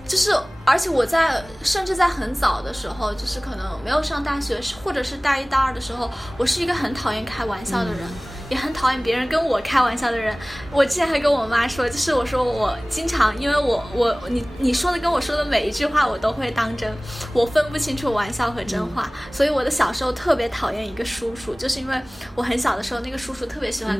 就是，而且我在甚至在很早的时候，就是可能没有上大学，或者是大一、大二的时候，我是一个很讨厌开玩笑的人，也很讨厌别人跟我开玩笑的人。我之前还跟我妈说，就是我说我经常，因为我我你你说的跟我说的每一句话我都会当真，我分不清楚玩笑和真话，所以我的小时候特别讨厌一个叔叔，就是因为我很小的时候，那个叔叔特别喜欢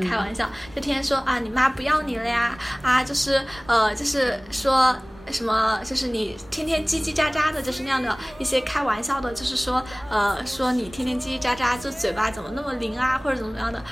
开玩笑，就天天说啊你妈不要你了呀，啊就是呃就是说。什么？就是你天天叽叽喳喳的，就是那样的一些开玩笑的，就是说，呃，说你天天叽叽喳喳，就嘴巴怎么那么灵啊，或者怎么样的，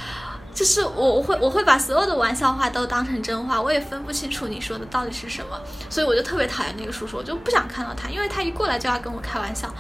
就是我我会我会把所有的玩笑话都当成真话，我也分不清楚你说的到底是什么，所以我就特别讨厌那个叔叔，我就不想看到他，因为他一过来就要跟我开玩笑。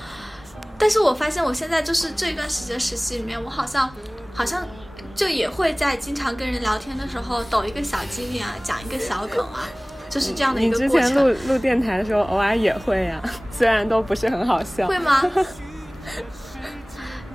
但是我发现我现在就是这一段时间实习里面，我好像好像就也会在经常跟人聊天的时候抖一个小机灵啊，讲一个小梗啊。就是这样的一个过程。你之前录录电台的时候，偶尔也会呀，虽然都不是很好笑。会吗？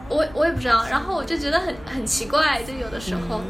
我我也不知道。然后我就觉得很很奇怪，就有的时候。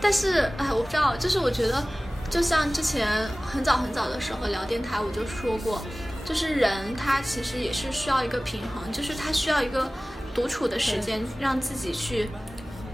但是哎，我不知道。就是我觉得，就像之前很早很早的时候聊电台，我就说过，就是人他其实也是需要一个平衡，就是他需要一个独处的时间，让自己去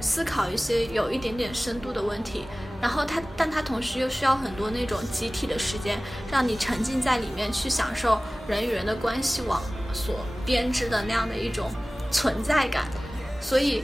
思考一些有一点点深度的问题。然后他，但他同时又需要很多那种集体的时间，让你沉浸在里面去享受人与人的关系网所编织的那样的一种存在感。所以，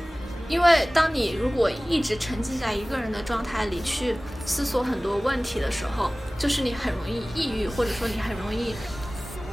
因为当你如果一直沉浸在一个人的状态里去思索很多问题的时候，就是你很容易抑郁，或者说你很容易，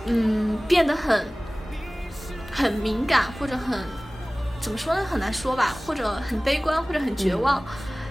嗯，变得很很敏感，或者很怎么说呢？很难说吧，或者很悲观，或者很绝望。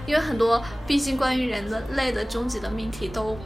因为很多，毕竟关于人的类的终极的命题都，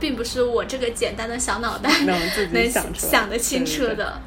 并不是我这个简单的小脑袋 能想想得清楚的，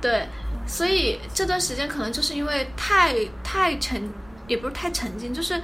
对，所以这段时间可能就是因为太太沉，也不是太沉浸，就是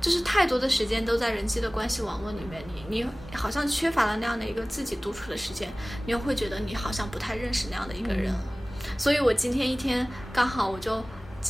就是太多的时间都在人际的关系网络里面，你你好像缺乏了那样的一个自己独处的时间，你又会觉得你好像不太认识那样的一个人，所以我今天一天刚好我就。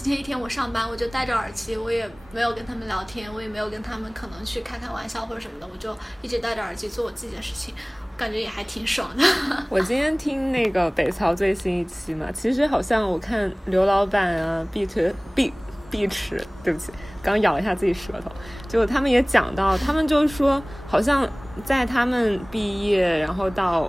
今天一天我上班，我就戴着耳机，我也没有跟他们聊天，我也没有跟他们可能去开开玩笑或者什么的，我就一直戴着耳机做我自己的事情，感觉也还挺爽的。我今天听那个北曹最新一期嘛，其实好像我看刘老板啊、碧腿、碧碧池，对不起，刚咬了一下自己舌头，结果他们也讲到，他们就是说，好像在他们毕业然后到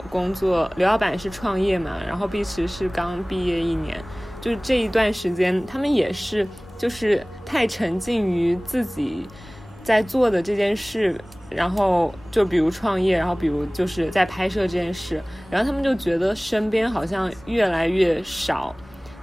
工作，刘老板是创业嘛，然后碧池是刚毕业一年。就这一段时间，他们也是就是太沉浸于自己在做的这件事，然后就比如创业，然后比如就是在拍摄这件事，然后他们就觉得身边好像越来越少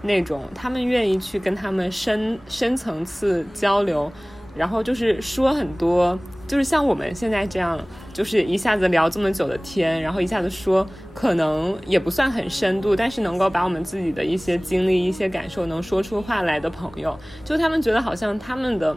那种他们愿意去跟他们深深层次交流，然后就是说很多，就是像我们现在这样，就是一下子聊这么久的天，然后一下子说，可能也不算很深度，但是能够把我们自己的一些经历、一些感受能说出话来的朋友，就他们觉得好像他们的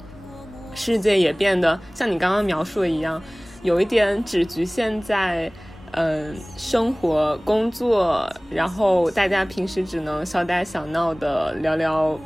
世界也变得像你刚刚描述的一样，有一点只局限在。嗯，生活、工作，然后大家平时只能小打小闹的聊聊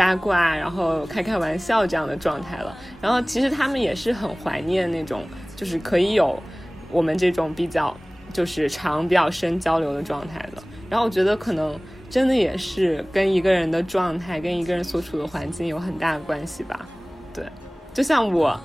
八卦，然后开开玩笑这样的状态了。然后其实他们也是很怀念那种，就是可以有我们这种比较就是长、比较深交流的状态的。然后我觉得可能真的也是跟一个人的状态、跟一个人所处的环境有很大的关系吧。对，就像我，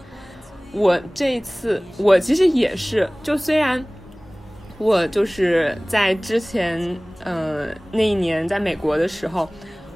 我这一次我其实也是，就虽然。我就是在之前，嗯，那一年在美国的时候，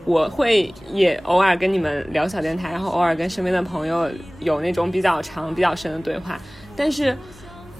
我会也偶尔跟你们聊小电台，然后偶尔跟身边的朋友有那种比较长、比较深的对话。但是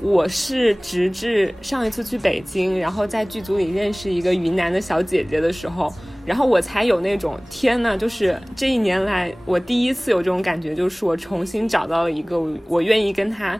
我是直至上一次去北京，然后在剧组里认识一个云南的小姐姐的时候，然后我才有那种天呐，就是这一年来我第一次有这种感觉，就是我重新找到了一个我愿意跟她。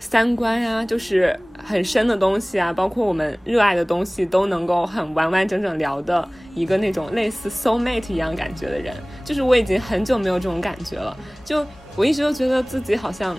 三观呀，就是很深的东西啊，包括我们热爱的东西，都能够很完完整整聊的一个那种类似 soul mate 一样感觉的人，就是我已经很久没有这种感觉了。就我一直都觉得自己好像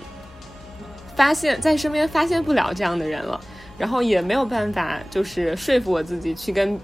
发现，在身边发现不了这样的人了，然后也没有办法就是说服我自己去跟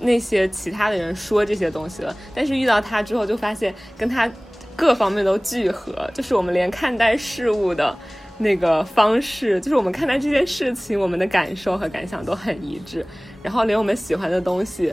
那些其他的人说这些东西了。但是遇到他之后，就发现跟他各方面都聚合，就是我们连看待事物的。那个方式，就是我们看待这件事情，我们的感受和感想都很一致。然后连我们喜欢的东西，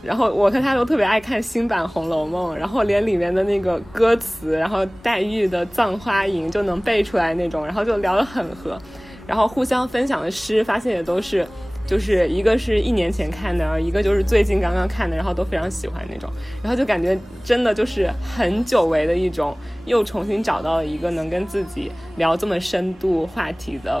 然后我和他都特别爱看新版《红楼梦》，然后连里面的那个歌词，然后黛玉的《葬花吟》就能背出来那种，然后就聊得很合。然后互相分享的诗，发现也都是。就是一个是一年前看的，一个就是最近刚刚看的，然后都非常喜欢那种，然后就感觉真的就是很久违的一种，又重新找到了一个能跟自己聊这么深度话题的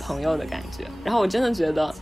朋友的感觉。然后我真的觉得，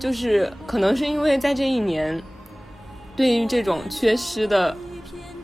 就是可能是因为在这一年，对于这种缺失的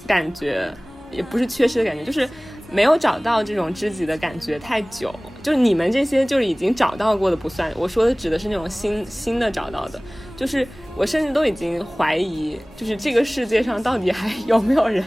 感觉，也不是缺失的感觉，就是。没有找到这种知己的感觉太久，就是你们这些就是已经找到过的不算。我说的指的是那种新新的找到的，就是我甚至都已经怀疑，就是这个世界上到底还有没有人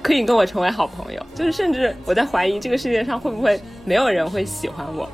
可以跟我成为好朋友？就是甚至我在怀疑这个世界上会不会没有人会喜欢我？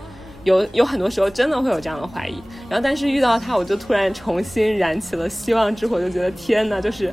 有有很多时候真的会有这样的怀疑。然后但是遇到他，我就突然重新燃起了希望之火，就觉得天呐，就是。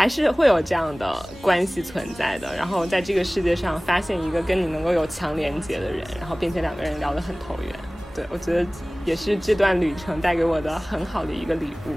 还是会有这样的关系存在的，然后在这个世界上发现一个跟你能够有强连接的人，然后并且两个人聊得很投缘，对我觉得也是这段旅程带给我的很好的一个礼物。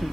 嗯。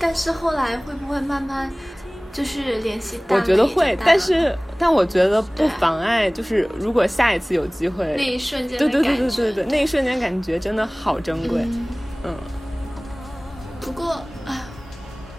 但是后来会不会慢慢就是联系？我觉得会，但是但我觉得不妨碍，就是如果下一次有机会，那一瞬间，对对对对对对，那一瞬间感觉真的好珍贵，嗯。不过，哎，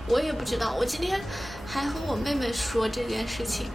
我也不知道。我今天还和我妹妹说这件事情，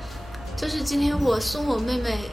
就是今天我送我妹妹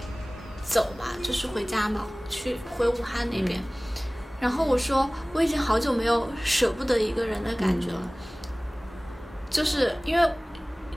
走嘛，就是回家嘛，去回武汉那边。然后我说，我已经好久没有舍不得一个人的感觉了，就是因为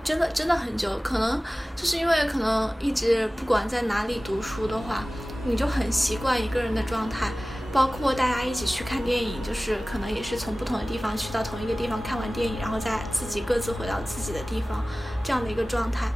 真的真的很久，可能就是因为可能一直不管在哪里读书的话，你就很习惯一个人的状态。包括大家一起去看电影，就是可能也是从不同的地方去到同一个地方看完电影，然后再自己各自回到自己的地方，这样的一个状态。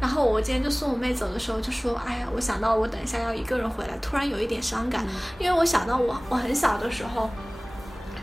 然后我今天就送我妹走的时候就说：“哎呀，我想到我等一下要一个人回来，突然有一点伤感，因为我想到我我很小的时候，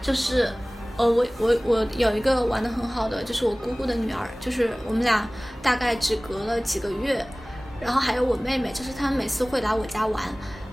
就是呃我我我有一个玩的很好的，就是我姑姑的女儿，就是我们俩大概只隔了几个月，然后还有我妹妹，就是他们每次会来我家玩。”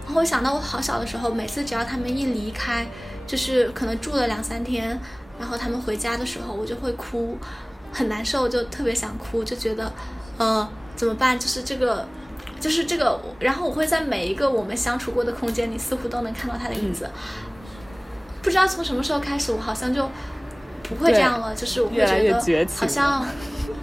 然后我想到我好小的时候，每次只要他们一离开，就是可能住了两三天，然后他们回家的时候，我就会哭，很难受，就特别想哭，就觉得，呃，怎么办？就是这个，就是这个，然后我会在每一个我们相处过的空间里，似乎都能看到他的影子。不知道从什么时候开始，我好像就不会这样了，就是我会觉得好像，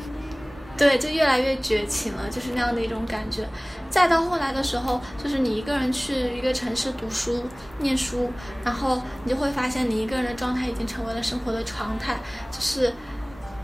对，就越来越绝情了，就是那样的一种感觉。再到后来的时候，就是你一个人去一个城市读书、念书，然后你就会发现，你一个人的状态已经成为了生活的常态。就是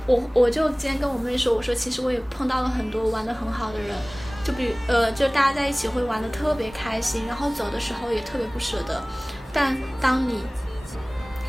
我我就今天跟我妹说，我说其实我也碰到了很多玩的很好的人，就比呃，就大家在一起会玩的特别开心，然后走的时候也特别不舍得。但当你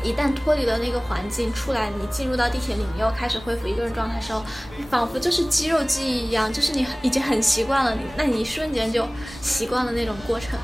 一旦脱离了那个环境出来，你进入到地铁里，你又开始恢复一个人状态的时候，你仿佛就是肌肉记忆一样，就是你已经很习惯了，那你瞬间就习惯了那种过程。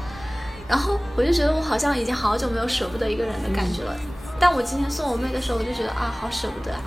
然后我就觉得我好像已经好久没有舍不得一个人的感觉了。但我今天送我妹的时候，我就觉得啊，好舍不得啊。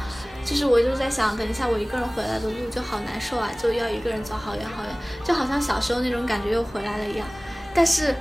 就是我就在想，等一下我一个人回来的路就好难受啊，就要一个人走好远好远，就好像小时候那种感觉又回来了一样。但是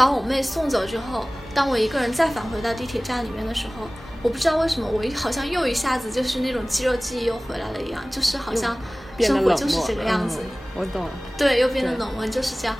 把我妹送走之后，当我一个人再返回到地铁站里面的时候，我不知道为什么，我一好像又一下子就是那种肌肉记忆又回来了一样，就是好像生活就是这个样子。嗯我懂。对，又变得冷漠，就是这样。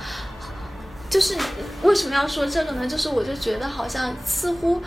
就是为什么要说这个呢？就是我就觉得好像似乎，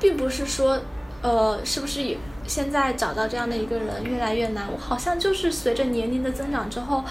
并不是说，呃，是不是也现在找到这样的一个人越来越难？我好像就是随着年龄的增长之后，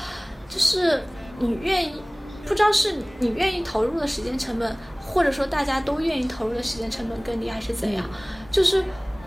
就是你愿意，不知道是你愿意投入的时间成本，或者说大家都愿意投入的时间成本更低，还是怎样？就是，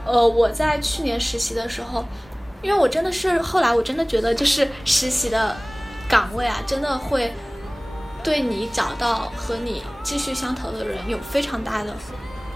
呃，我在去年实习的时候，因为我真的是后来我真的觉得，就是实习的岗位啊，真的会对你找到和你继续相投的人有非常大的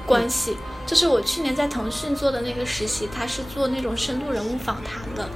关系。就是我去年在腾讯做的那个实习，他是做那种深度人物访谈的，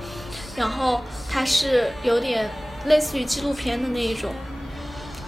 然后他是有点类似于纪录片的那一种。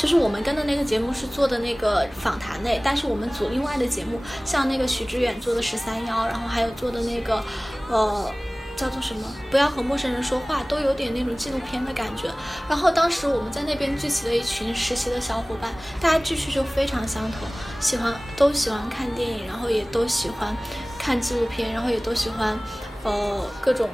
就是我们跟的那个节目是做的那个访谈类，但是我们组另外的节目，像那个许知远做的十三幺，然后还有做的那个，呃，叫做什么？不要和陌生人说话，都有点那种纪录片的感觉。然后当时我们在那边聚集了一群实习的小伙伴，大家志趣就非常相同，喜欢都喜欢看电影，然后也都喜欢看纪录片，然后也都喜欢呃各种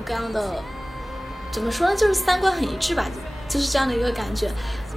各样的，怎么说呢？就是三观很一致吧，就是这样的一个感觉。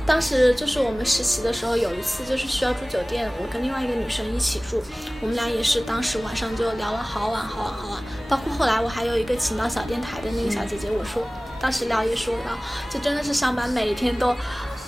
当时就是我们实习的时候，有一次就是需要住酒店，我跟另外一个女生一起住，我们俩也是当时晚上就聊了好晚好晚好晚，包括后来我还有一个请到小电台的那个小姐姐，我说当时聊也说到，就真的是上班每天都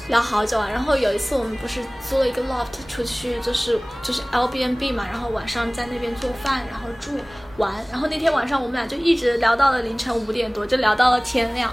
聊好久啊。然后有一次我们不是租了一个 loft 出去，就是就是 L B N B 嘛，然后晚上在那边做饭，然后住玩，然后那天晚上我们俩就一直聊到了凌晨五点多，就聊到了天亮。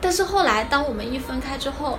但是后来当我们一分开之后，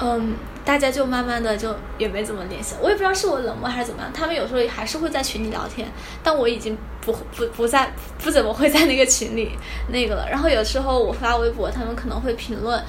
嗯，大家就慢慢的就也没怎么联系。我也不知道是我冷漠还是怎么样，他们有时候还是会在群里聊天，但我已经不不不在不怎么会在那个群里那个了。然后有时候我发微博，他们可能会评论，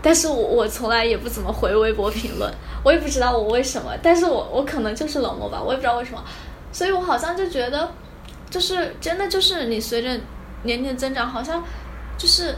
但是我我从来也不怎么回微博评论，我也不知道我为什么，但是我我可能就是冷漠吧，我也不知道为什么，所以我好像就觉得，就是真的就是你随着年龄增长，好像就是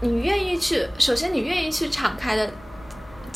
你愿意去，首先你愿意去敞开的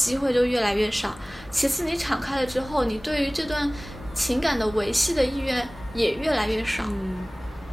机会就越来越少，其次你敞开了之后，你对于这段情感的维系的意愿也越来越少。嗯，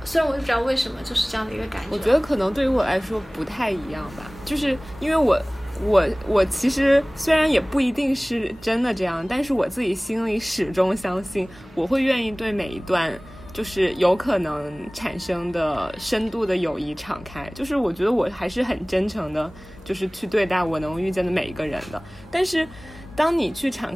虽然我也不知道为什么，就是这样的一个感觉。我觉得可能对于我来说不太一样吧，就是因为我我我其实虽然也不一定是真的这样，但是我自己心里始终相信，我会愿意对每一段就是有可能产生的深度的友谊敞开。就是我觉得我还是很真诚的，就是去对待我能遇见的每一个人的。但是当你去敞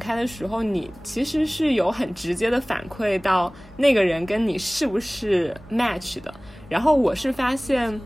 开的时候，你其实是有很直接的反馈到那个人跟你是不是 match 的。然后我是发现，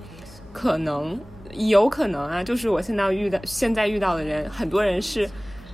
可能有可能啊，就是我现在遇到现在遇到的人，很多人是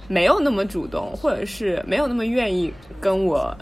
没有那么主动，或者是没有那么愿意跟我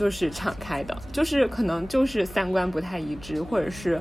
就是敞开的，就是可能就是三观不太一致，或者是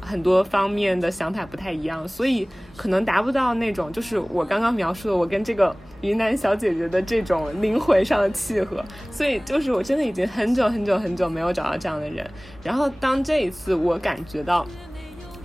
很多方面的想法不太一样，所以可能达不到那种就是我刚刚描述的我跟这个云南小姐姐的这种灵魂上的契合，所以就是我真的已经很久很久很久没有找到这样的人。然后当这一次我感觉到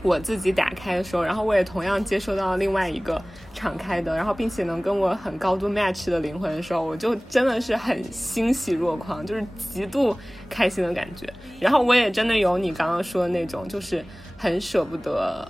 我自己打开的时候，然后我也同样接收到另外一个敞开的，然后并且能跟我很高度 match 的灵魂的时候，我就真的是很欣喜若狂，就是极度开心的感觉。然后我也真的有你刚刚说的那种，就是很舍不得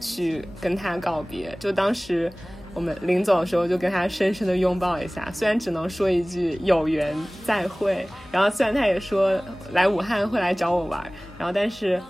去跟他告别。就当时我们临走的时候，就跟他深深的拥抱一下，虽然只能说一句有缘再会。然后虽然他也说来武汉会来找我玩，然后但是。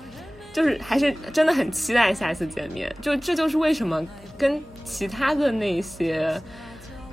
就是还是真的很期待下一次见面，就这就是为什么跟其他的那些，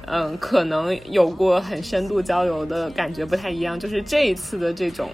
嗯，可能有过很深度交流的感觉不太一样，就是这一次的这种，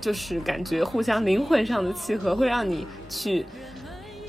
就是感觉互相灵魂上的契合，会让你去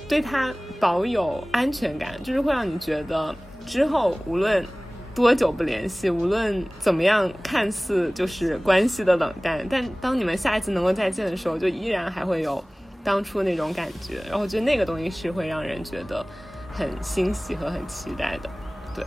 对他保有安全感，就是会让你觉得之后无论多久不联系，无论怎么样看似就是关系的冷淡，但当你们下一次能够再见的时候，就依然还会有当初那种感觉。然后我觉得那个东西是会让人觉得很欣喜和很期待的。对，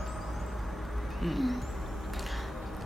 嗯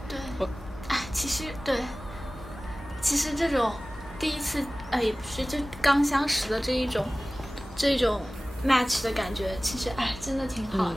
对我，哎，其实对，其实这种第一次，呃，也不是就刚相识的这一种，这种 match 的感觉，其实哎，真的挺好的。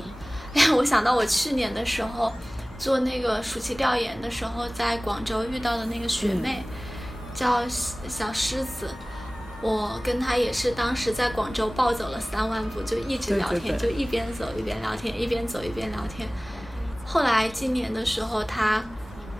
哎、我想到我去年的时候做那个暑期调研的时候，在广州遇到的那个学妹，叫小小狮子。我跟他也是当时在广州暴走了三万步，就一直聊天，对对就一边走一边聊天，一边走一边聊天。后来今年的时候，他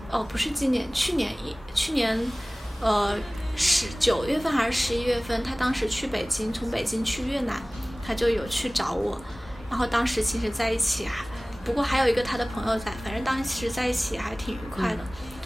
哦，不是今年，去年一去年，呃，十九月份还是十一月份，他当时去北京，从北京去越南，他就有去找我，然后当时其实在一起还，不过还有一个他的朋友在，反正当时其实在一起还挺愉快的。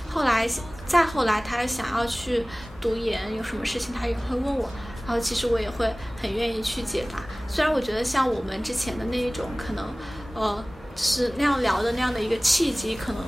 后来再后来，他想要去读研，有什么事情他也会问我，然后其实我也会很愿意去解答。虽然我觉得像我们之前的那一种可能，呃，就是那样聊的那样的一个契机，可能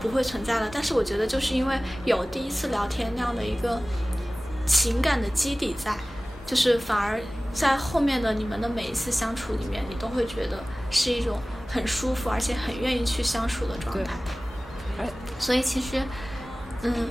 不会存在了。但是我觉得就是因为有第一次聊天那样的一个情感的基底在，就是反而在后面的你们的每一次相处里面，你都会觉得是一种很舒服而且很愿意去相处的状态。哎，所以其实，嗯，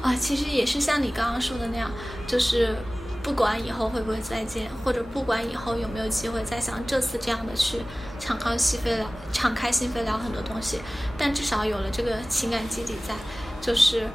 啊，其实也是像你刚刚说的那样，就是不管以后会不会再见，或者不管以后有没有机会再像这次这样的去敞开心扉聊、敞开心扉聊很多东西，但至少有了这个情感基底在，就是，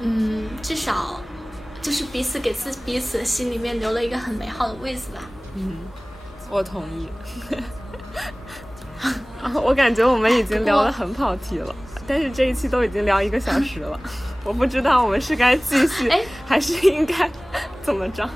嗯，至少就是彼此给自彼此的心里面留了一个很美好的位置吧。嗯，我同意。我感觉我们已经聊得很跑题了，但是这一期都已经聊一个小时了，我不知道我们是该继续哎还是应该怎么着？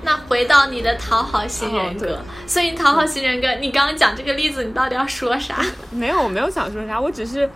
那回到你的讨好型人格，哦所以讨好型人格，你刚刚讲这个例子，你到底要说啥？没有，我没有想说啥，我只是，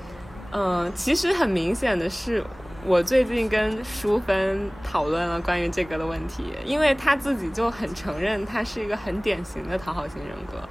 嗯、其实很明显的是，我最近跟淑芬讨论了关于这个的问题，因为他自己就很承认他是一个很典型的讨好型人格，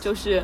就是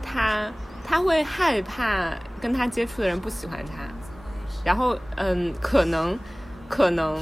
他他会害怕跟他接触的人不喜欢他，然后嗯，可能可能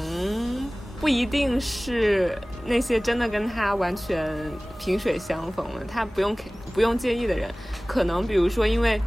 不一定是那些真的跟他完全萍水相逢了，他不用不用介意的人，可能比如说因为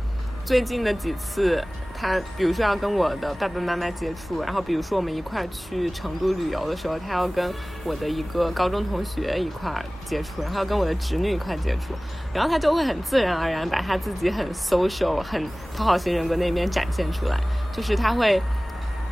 最近的几次。他比如说要跟我的爸爸妈妈接触，然后比如说我们一块去成都旅游的时候，他要跟我的一个高中同学一块接触，然后要跟我的侄女一块接触，然后他就会很自然而然把他自己很 social、很讨好型人格那边展现出来，就是他会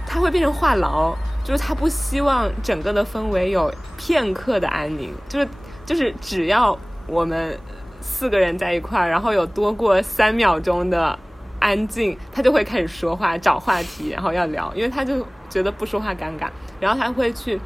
他会变成话痨，就是他不希望整个的氛围有片刻的安宁，就是就是只要我们四个人在一块，然后有多过三秒钟的安静，他就会开始说话，找话题，然后要聊，因为他就觉得不说话尴尬，然后他会去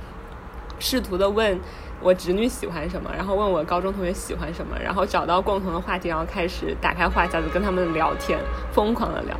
试图的问我侄女喜欢什么，然后问我高中同学喜欢什么，然后找到共同的话题，然后开始打开话匣子跟他们聊天，疯狂的聊。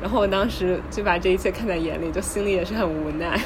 然后我当时就把这一切看在眼里，就心里也是很无奈，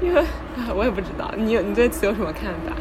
因为我也不知道你你对此有什么看法？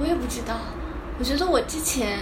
我也不知道，我觉得我之前，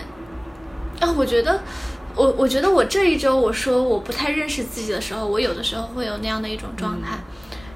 啊，我觉得，我我觉得我这一周我说我不太认识自己的时候，我有的时候会有那样的一种状态，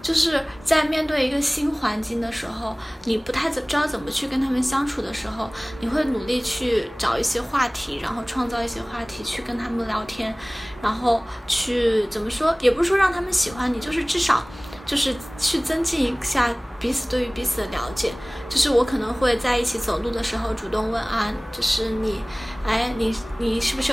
就是在面对一个新环境的时候，你不太知道怎么去跟他们相处的时候，你会努力去找一些话题，然后创造一些话题去跟他们聊天，然后去怎么说，也不是说让他们喜欢你，就是至少。就是去增进一下彼此对于彼此的了解。就是我可能会在一起走路的时候主动问啊，就是你，哎，你你是不是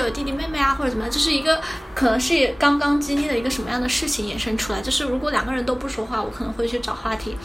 有弟弟妹妹啊，或者怎么样？就是一个可能是刚刚经历了一个什么样的事情衍生出来。就是如果两个人都不说话，我可能会去找话题。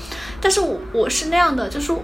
但是我我是那样的，就是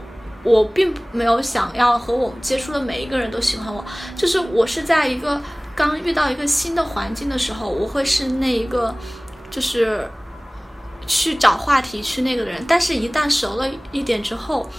我并没有想要和我接触的每一个人都喜欢我，就是我是在一个刚遇到一个新的环境的时候，我会是那一个，就是。去找话题去那个人，但是一旦熟了一点之后，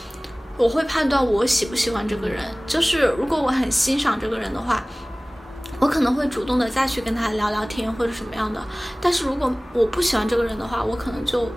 我会判断我喜不喜欢这个人。就是如果我很欣赏这个人的话，我可能会主动的再去跟他聊聊天或者什么样的。但是如果我不喜欢这个人的话，我可能就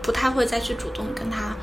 不太会再去主动跟他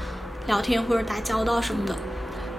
聊天或者打交道什么的。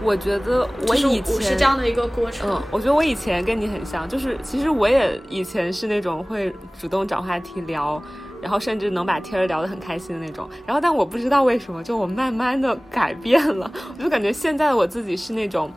我觉得我就是以前我是这样的一个过程。嗯，我觉得我以前跟你很像，就是其实我也以前是那种会主动找话题聊，然后甚至能把天儿聊得很开心的那种。然后，但我不知道为什么，就我慢慢的改变了，我就感觉现在的我自己是那种，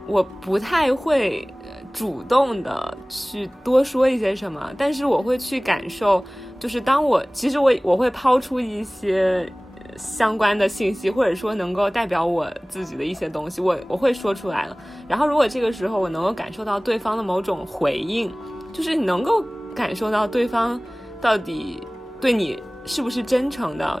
我不太会主动的去多说一些什么，但是我会去感受，就是当我其实我我会抛出一些。相关的信息，或者说能够代表我自己的一些东西，我我会说出来了。然后，如果这个时候我能够感受到对方的某种回应，就是你能够感受到对方到底对你是不是真诚的，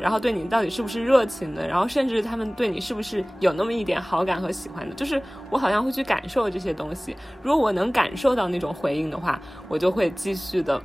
然后对你到底是不是热情的，然后甚至他们对你是不是有那么一点好感和喜欢的，就是我好像会去感受这些东西。如果我能感受到那种回应的话，我就会继续的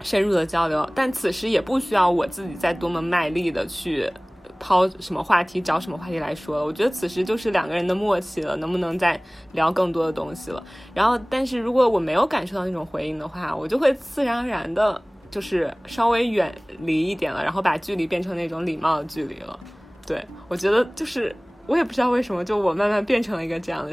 深入的交流。但此时也不需要我自己再多么卖力的去。抛什么话题，找什么话题来说了。我觉得此时就是两个人的默契了，能不能再聊更多的东西了。然后，但是如果我没有感受到那种回应的话，我就会自然而然的，就是稍微远离一点了，然后把距离变成那种礼貌的距离了。对我觉得就是我也不知道为什么，就我慢慢变成了一个这样的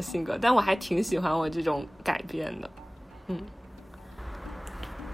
性格，但我还挺喜欢我这种改变的。嗯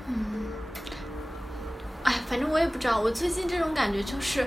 嗯，哎，反正我也不知道，我最近这种感觉就是。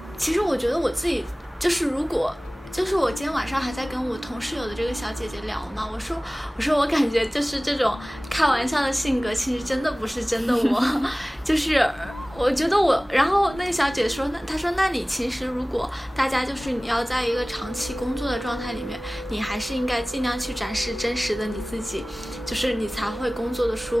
其实我觉得我自己就是，如果就是我今天晚上还在跟我同室友的这个小姐姐聊嘛，我说我说我感觉就是这种开玩笑的性格，其实真的不是真的我，就是我觉得我，然后那个小姐说，那她说那你其实如果大家就是你要在一个长期工作的状态里面，你还是应该尽量去展示真实的你自己，就是你才会工作的舒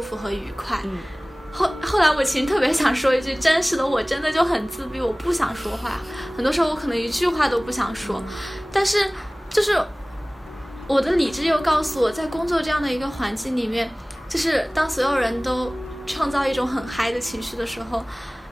服和愉快。嗯。后后来，我其实特别想说一句，真实的我真的就很自闭，我不想说话。很多时候，我可能一句话都不想说。但是，就是我的理智又告诉我在工作这样的一个环境里面，就是当所有人都创造一种很嗨的情绪的时候，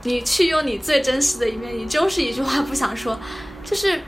你去用你最真实的一面，你就是一句话不想说。就是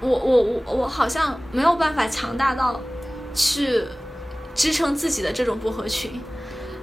我我我我好像没有办法强大到去支撑自己的这种不合群。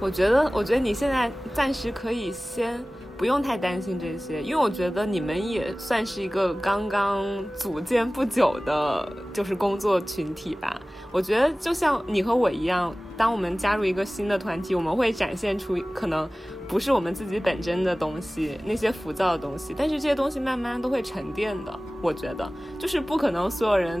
我觉得，我觉得你现在暂时可以先不用太担心这些，因为我觉得你们也算是一个刚刚组建不久的，就是工作群体吧。我觉得就像你和我一样，当我们加入一个新的团体，我们会展现出可能不是我们自己本真的东西，那些浮躁的东西，但是这些东西慢慢都会沉淀的。我觉得，就是不可能所有人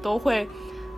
都会。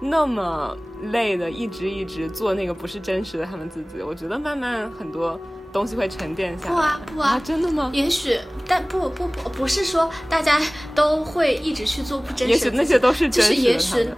那么累的，一直一直做那个不是真实的他们自己，我觉得慢慢很多东西会沉淀下来。不啊不啊，真的吗？也许，但不不不，不是说大家都会一直去做不真实。也许那些都是真实的。就是也许，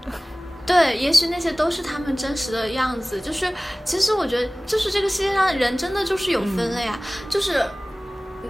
对，也许那些都是他们真实的样子。就是其实我觉得，就是这个世界上人真的就是有分类啊，就是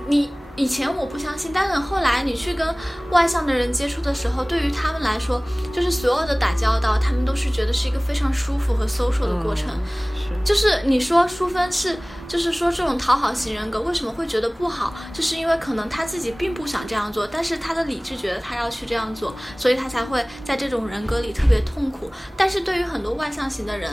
你。以前我不相信，但是后来你去跟外向的人接触的时候，对于他们来说，就是所有的打交道，他们都是觉得是一个非常舒服和 social 的过程。是，就是你说淑芬是，就是说这种讨好型人格为什么会觉得不好？就是因为可能他自己并不想这样做，但是他的理智觉得他要去这样做，所以他才会在这种人格里特别痛苦。但是对于很多外向型的人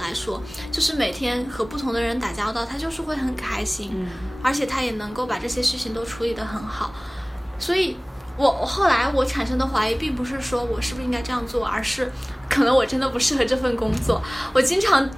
来说，就是每天和不同的人打交道，他就是会很开心。嗯。而且他也能够把这些事情都处理得很好，所以，我后来我产生的怀疑，并不是说我是不是应该这样做，而是可能我真的不适合这份工作。我经常，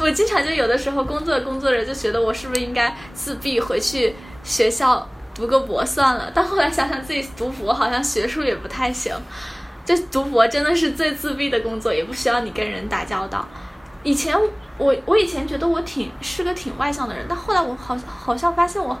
我经常就有的时候工作工作着就觉得我是不是应该自闭，回去学校读个博算了。但后来想想自己读博好像学术也不太行，这读博真的是最自闭的工作，也不需要你跟人打交道。以前。我我以前觉得我挺是个挺外向的人，但后来我好好像发现我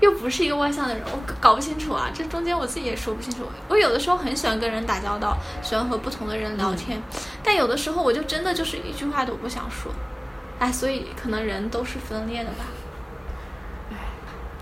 又不是一个外向的人，我搞不清楚啊，这中间我自己也说不清楚。我有的时候很喜欢跟人打交道，喜欢和不同的人聊天，但有的时候我就真的就是一句话都不想说，哎，所以可能人都是分裂的吧。哎，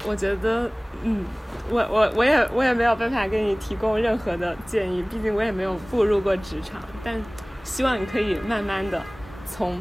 我觉得，嗯，我我我也我也没有办法给你提供任何的建议，毕竟我也没有步入过职场，但希望你可以慢慢的从。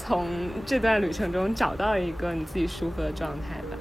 从这段旅程中找到一个你自己舒服的状态吧，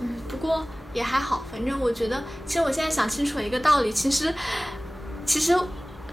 嗯。嗯，不过也还好，反正我觉得，其实我现在想清楚一个道理，其实，其实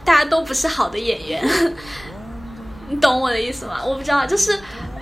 大家都不是好的演员，你懂我的意思吗？我不知道，就是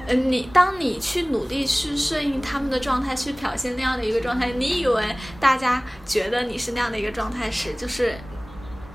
嗯，你当你去努力去顺应他们的状态，去表现那样的一个状态，你以为大家觉得你是那样的一个状态时，就是，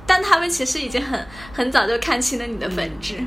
但他们其实已经很很早就看清了你的本质。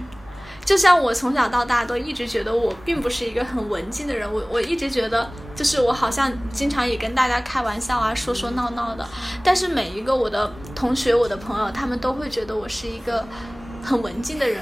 就像我从小到大都一直觉得我并不是一个很文静的人，我我一直觉得就是我好像经常也跟大家开玩笑啊，说说闹闹的，但是每一个我的同学、我的朋友，他们都会觉得我是一个很文静的人。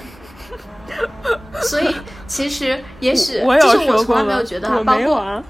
所以其实也许就是我从来没有觉得包括。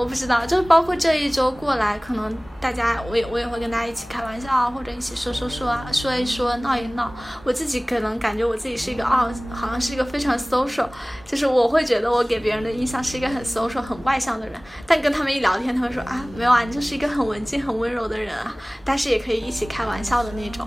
我不知道，就是包括这一周过来，可能大家我也我也会跟大家一起开玩笑啊，或者一起说说说啊，说一说，闹一闹。我自己可能感觉我自己是一个啊，好像是一个非常 social，就是我会觉得我给别人的印象是一个很 social、很外向的人，但跟他们一聊天，他们说啊，没有啊，你就是一个很文静、很温柔的人啊，但是也可以一起开玩笑的那种。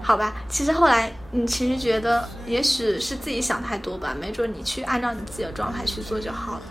好吧，其实后来你其实觉得，也许是自己想太多吧，没准你去按照你自己的状态去做就好了。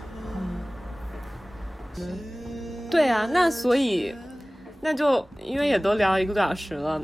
对啊，那所以那就因为也都聊了一个多小时了，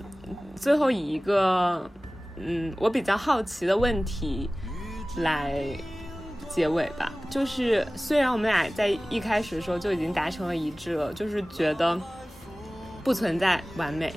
最后以一个嗯我比较好奇的问题来结尾吧，就是虽然我们俩在一开始的时候就已经达成了一致了，就是觉得不存在完美，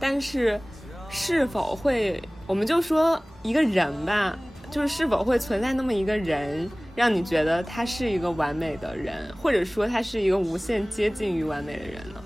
但是是否会，我们就说一个人吧，就是是否会存在那么一个人，让你觉得他是一个完美的人，或者说他是一个无限接近于完美的人呢？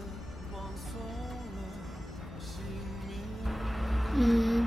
嗯，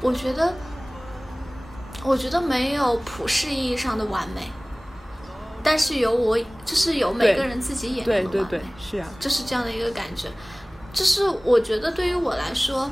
我觉得，我觉得没有普世意义上的完美，但是有我，就是有每个人自己眼中对对对的完美，，是啊，就是这样的一个感觉。就是我觉得对于我来说，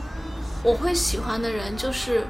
我会喜欢的人就是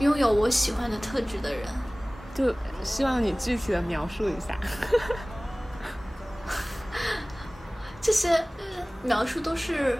拥有我喜欢的特质的人。就希望你具体的描述一下。这些呃描述都是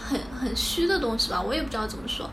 很很虚的东西吧，我也不知道怎么说。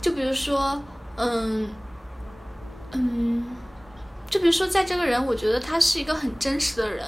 就比如说，嗯嗯，就比如说，在这个人，我觉得他是一个很真实的人，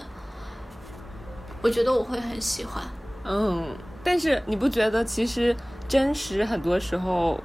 我觉得我会很喜欢。嗯，但是你不觉得其实真实很多时候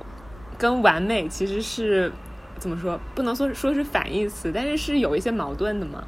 跟完美其实是怎么说？不能说说是反义词，但是是有一些矛盾的嘛。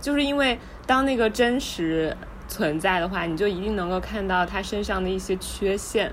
就是因为当那个真实存在的话，你就一定能够看到他身上的一些缺陷，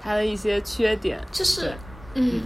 他的一些缺点。就是，嗯，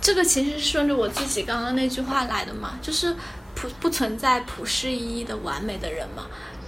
这个其实是顺着我自己刚刚那句话来的嘛，就是普不存在普世意义的完美的人嘛，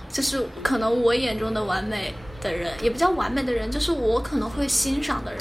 就是可能我眼中的完美的人，也不叫完美的人，就是我可能会欣赏的人，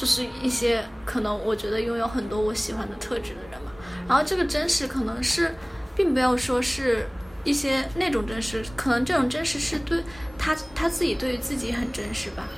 就是一些可能我觉得拥有很多我喜欢的特质的人嘛。然后这个真实可能是，并没有说是一些那种真实，可能这种真实是对他他自己对于自己很真实吧。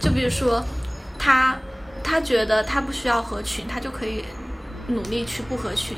就比如说，他他觉得他不需要合群，他就可以努力去不合群。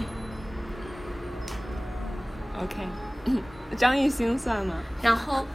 OK，张艺兴算吗？然后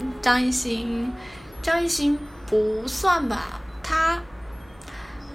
嗯张艺兴，张艺兴不算吧，他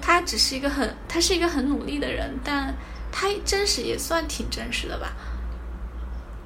他只是一个很他是一个很努力的人，但他真实也算挺真实的吧。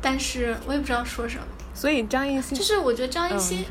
但是我也不知道说什么，所以张艺兴就是我觉得张艺嗯，兴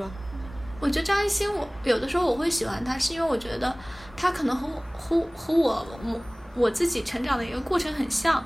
我觉得张艺兴，我有的时候我会喜欢他，是因为我觉得他可能和我和和我我我自己成长的一个过程很像，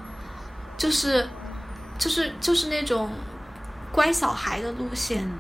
就是就是就是那种乖小孩的路线，嗯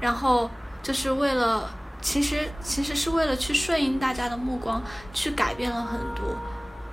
然后就是为了其实其实是为了去顺应大家的目光，去改变了很多，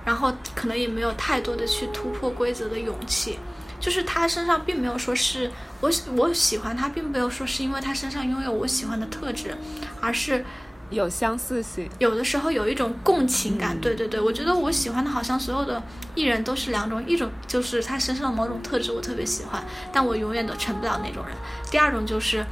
然后可能也没有太多的去突破规则的勇气。就是他身上并没有说是我喜我喜欢他，并没有说是因为他身上拥有我喜欢的特质，而是有相似性。有的时候有一种共情感。嗯对对对，我觉得我喜欢的好像所有的艺人都是两种，一种就是他身上的某种特质我特别喜欢，但我永远都成不了那种人。第二种就是。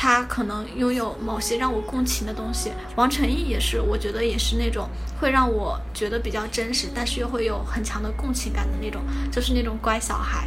他可能拥有某些让我共情的东西，王晨毅也是，我觉得也是那种会让我觉得比较真实，但是又会有很强的共情感的那种，就是那种乖小孩。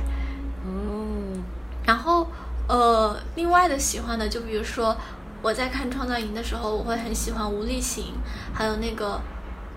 嗯，然后呃，另外的喜欢的，就比如说我在看创造营的时候，我会很喜欢吴立行，还有那个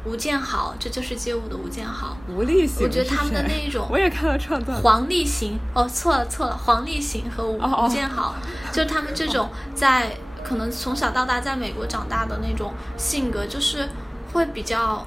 吴建豪，这就是街舞的吴建豪。吴立行，我觉得他们的那一种 我也看了创造，黄立行，哦，错了错了，黄立行和吴哦哦吴建豪，就是他们这种在可能从小到大在美国长大的那种性格，就是会比较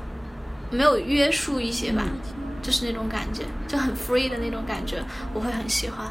没有约束一些吧。嗯就是那种感觉，就很 free 的那种感觉，我会很喜欢，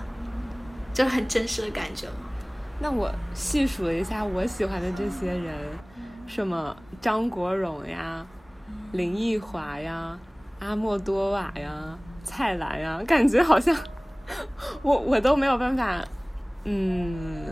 就是很真实的感觉嘛。那我细数了一下我喜欢的这些人，什么张国荣呀、林奕华呀、阿莫多瓦呀、蔡澜呀，感觉好像 我我都没有办法，嗯，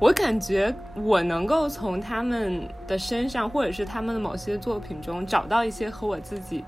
我感觉我能够从他们的身上，或者是他们的某些作品中找到一些和我自己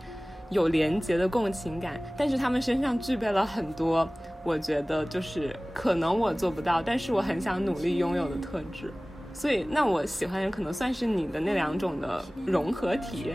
有连结的共情感，但是他们身上具备了很多，我觉得就是可能我做不到，但是我很想努力拥有的特质。所以，那我喜欢的可能算是你的那两种的融合体。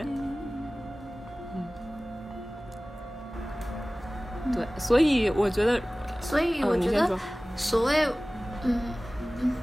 嗯，对，所以我觉得，所以我觉得所谓，嗯嗯，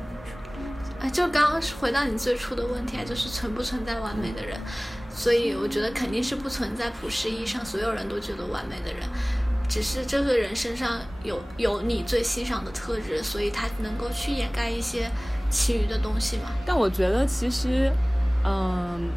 哎，就刚刚回到你最初的问题啊，就是存不存在完美的人？所以我觉得肯定是不存在普世意义上所有人都觉得完美的人，只是这个人身上有有你最欣赏的特质，所以他能够去掩盖一些其余的东西嘛。但我觉得其实，嗯，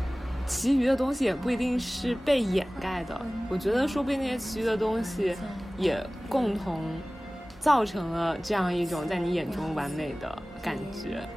其余的东西也不一定是被掩盖的。我觉得说不定那些其余的东西也共同造成了这样一种在你眼中完美的感觉，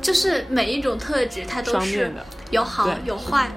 就是每一种特质，它都是。有好有坏，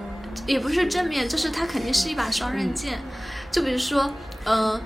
也不是正面，就是它肯定是一把双刃剑。就比如说，呃，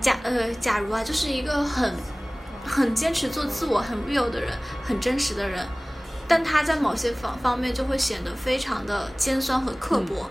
假呃，假如啊，就是一个很很坚持做自我、很 real 的人，很真实的人，但他在某些方方面就会显得非常的尖酸和刻薄。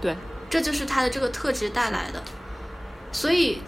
对，这就是他的这个特质带来的。所以，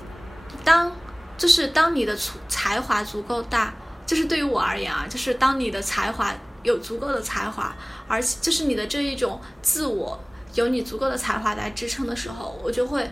当就是当你的才才华足够大，就是对于我而言啊，就是当你的才华有足够的才华，而且就是你的这一种自我有你足够的才华来支撑的时候，我就会，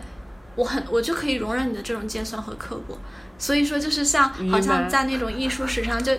我很我就可以容忍你的这种尖酸和刻薄。所以说，就是像好像在那种艺术史上就，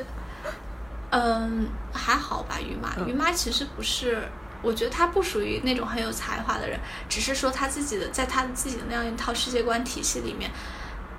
嗯，还好吧，于妈，嗯于妈其实不是。我觉得她不属于那种很有才华的人，只是说她自己的在她自己的那样一套世界观体系里面，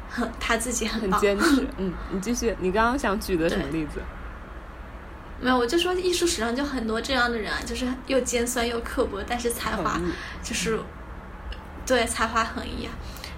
很她自己很棒。很坚持。嗯，你继续，你刚刚想举的什么例子？没有，我就说艺术史上就很多这样的人啊，就是又尖酸又刻薄，但是才华就是对才华横溢啊。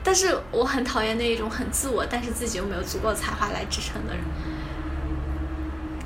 但是我很讨厌那一种很自我，但是自己又没有足够才华来支撑的人。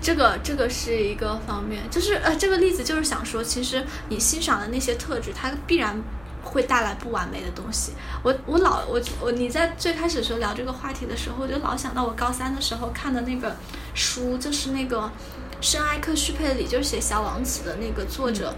这个这个是一个方面，就是呃，这个例子就是想说，其实你欣赏的那些特质，它必然会带来不完美的东西。我我老我我你在最开始的时候聊这个话题的时候，我就老想到我高三的时候看的那本书，就是那个圣埃克须佩里，就是写《小王子》的那个作者，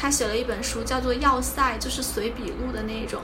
他写了一本书叫做《要塞》，就是随笔录的那一种。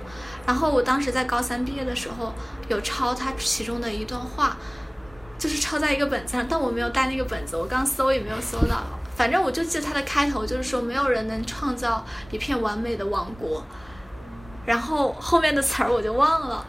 然后我当时在高三毕业的时候，有抄他其中的一段话，就是抄在一个本子上，但我没有带那个本子，我刚搜也没有搜到。反正我就记得他的开头就是说，没有人能创造一片完美的王国。然后后面的词儿我就忘了，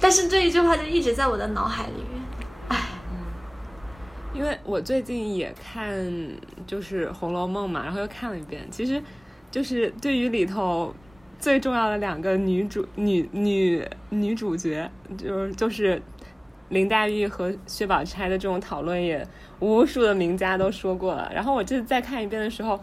但是这一句话就一直在我的脑海里面。唉，因为我最近也看就是《红楼梦》嘛，然后又看了一遍。其实，就是对于里头最重要的两个女主女女女主角，就是就是林黛玉和薛宝钗的这种讨论，也无数的名家都说过了。然后我这次再看一遍的时候，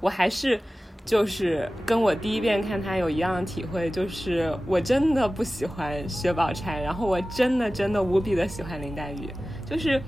我还是。就是跟我第一遍看她有一样的体会，就是我真的不喜欢薛宝钗，然后我真的真的无比的喜欢林黛玉，就是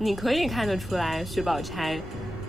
你可以看得出来薛宝钗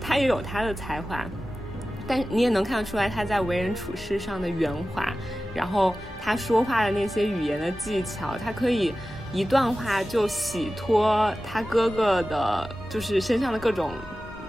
她也有她的才华，但你也能看得出来他在为人处事上的圆滑，然后他说话的那些语言的技巧，他可以一段话就洗脱他哥哥的，就是身上的各种。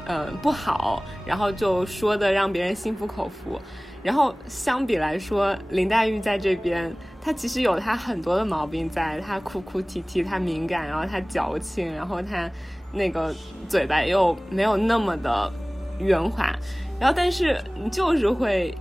呃，不好，然后就说的让别人心服口服。然后相比来说，林黛玉在这边，她其实有她很多的毛病在，她哭哭啼啼，她敏感，然后她矫情，然后她那个嘴巴又没有那么的圆滑。然后，但是你就是会，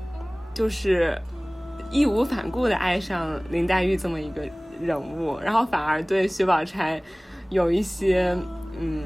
就是义无反顾的爱上林黛玉这么一个人物，然后反而对薛宝钗有一些嗯。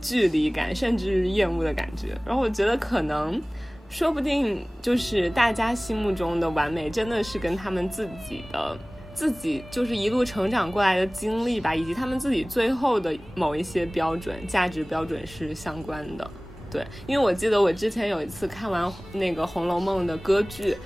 距离感，甚至厌恶的感觉。然后我觉得可能，说不定就是大家心目中的完美，真的是跟他们自己的自己就是一路成长过来的经历吧，以及他们自己最后的某一些标准、价值标准是相关的。对，因为我记得我之前有一次看完那个《红楼梦》的歌剧。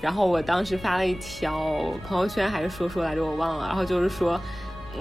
然后我当时发了一条朋友圈还是说说来着，我忘了。然后就是说，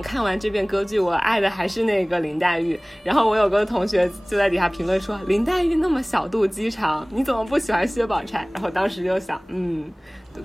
看完这遍歌剧，我爱的还是那个林黛玉。然后我有个同学就在底下评论说，林黛玉那么小肚鸡肠，你怎么不喜欢薛宝钗？然后当时就想，嗯，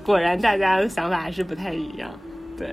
果然大家的想法还是不太一样。对，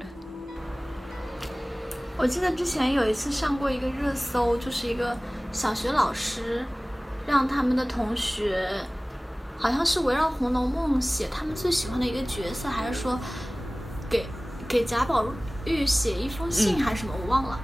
我记得之前有一次上过一个热搜，就是一个小学老师让他们的同学，好像是围绕《红楼梦》写他们最喜欢的一个角色，还是说给给贾宝玉写一封信嗯还是什么，我忘了。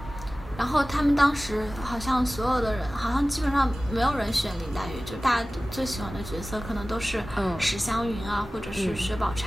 然后他们当时好像所有的人，好像基本上没有人选林黛玉，就大家最喜欢的角色可能都是嗯史湘云啊，或者是嗯薛宝钗。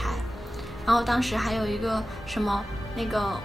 然后当时还有一个什么那个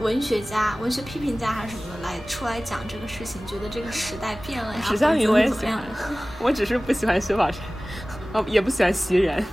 文学家、文学批评家还是什么的来出来讲这个事情，觉得这个时代变了呀，史湘云我也喜欢，我只是不喜欢薛宝钗，哦，也不喜欢袭人。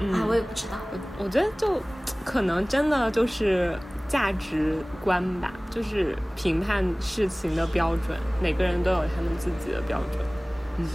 嗯，啊，我也不知道。我我觉得就可能真的就是价值观吧，就是评判事情的标准，每个人都有他们自己的标准。嗯，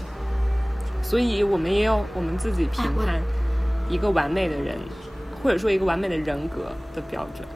所以我们也有我们自己评判一个完美的人，或者说一个完美的人格的标准。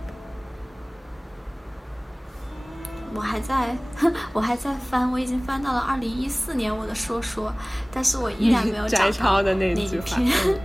我还在，我还在翻，我已经翻到了二零一四年我的说说，但是我依然没有 找摘到抄的那那句话。一 篇。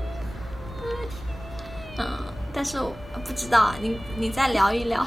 但是我不知道，你你再聊一聊，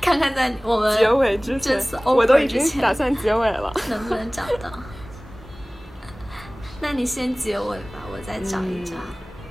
看看在我们结尾之前这次，我都已经打算结尾了。能不能找到。那你先结尾吧，我再找一找。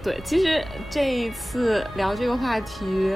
对，其实这一次聊这个话题，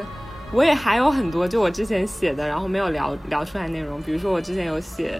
我也还有很多，就我之前写的，然后没有聊聊出来内容。比如说，我之前有写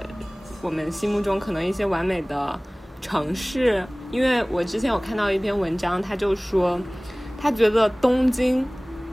我们心目中可能一些完美的城市，因为我之前有看到一篇文章，他就说他觉得东京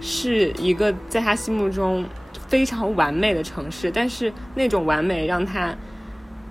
是一个在他心目中非常完美的城市，但是那种完美让他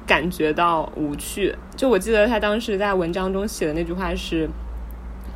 感觉到无趣。就我记得他当时在文章中写的那句话是。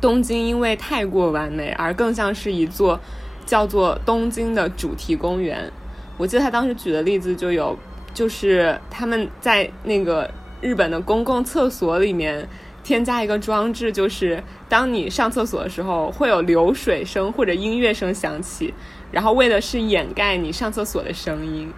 东京因为太过完美，而更像是一座叫做东京的主题公园。我记得他当时举的例子就有，就是他们在那个日本的公共厕所里面添加一个装置，就是当你上厕所的时候，会有流水声或者音乐声响起，然后为的是掩盖你上厕所的声音。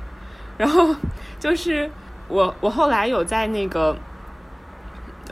然后就是我我后来有在那个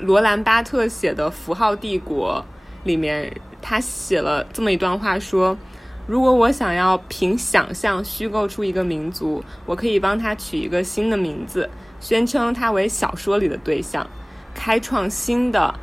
罗兰巴特写的《符号帝国》里面，他写了这么一段话说。如果我想要凭想象虚构出一个民族，我可以帮他取一个新的名字，宣称他为小说里的对象，开创新的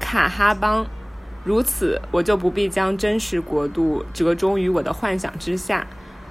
卡哈邦。如此，我就不必将真实国度折中于我的幻想之下。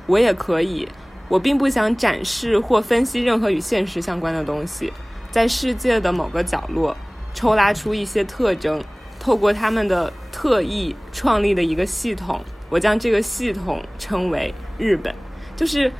我也可以，我并不想展示或分析任何与现实相关的东西，在世界的某个角落抽拉出一些特征，透过他们的特意创立的一个系统。我将这个系统称为日本，就是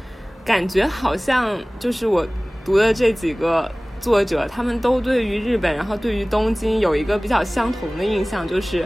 感觉好像就是我读的这几个作者，他们都对于日本，然后对于东京有一个比较相同的印象，就是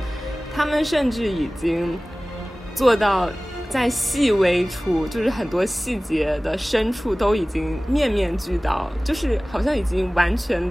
他们甚至已经做到在细微处，就是很多细节的深处都已经面面俱到，就是好像已经完全。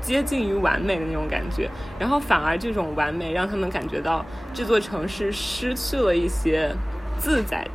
接近于完美的那种感觉，然后反而这种完美让他们感觉到这座城市失去了一些自在，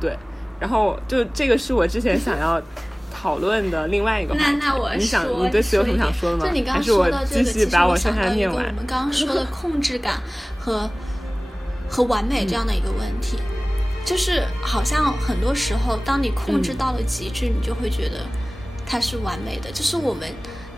对，然后就这个是我之前想要讨论的另外一个话题。那那我你想你对此有什么想说的吗？就你刚说的这个，继续把我想到一下的念我？们刚刚 说的控制感和和完美这样的一个问题，就是好像很多时候，当你控制嗯到了极致，你就会觉得它是完美的。就是我们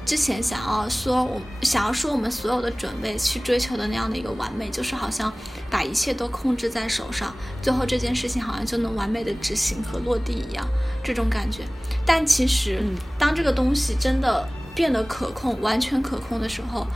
之前想要说，我想要说我们所有的准备去追求的那样的一个完美，就是好像把一切都控制在手上，最后这件事情好像就能完美的执行和落地一样，这种感觉。但其实，嗯当这个东西真的变得可控、完全可控的时候，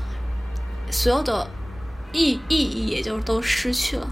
所有的意意义也就都失去了。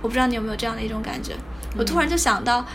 我不知道你有没有这样的一种感觉。我突然就想到，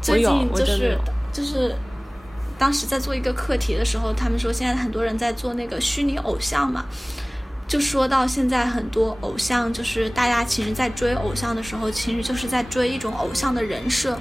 最近就是就是当时在做一个课题的时候，他们说现在很多人在做那个虚拟偶像嘛，就说到现在很多偶像，就是大家其实在追偶像的时候，其实就是在追一种偶像的人设，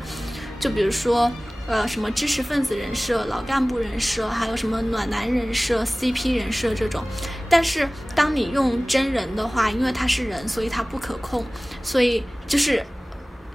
就比如说。呃什么知识分子人设、老干部人设，还有什么暖男人设、CP 人设这种。但是当你用真人的话，因为他是人，所以他不可控，所以就是。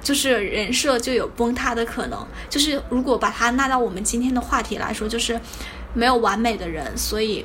就是人设就有崩塌的可能，就是如果把它纳到我们今天的话题来说，就是没有完美的人，所以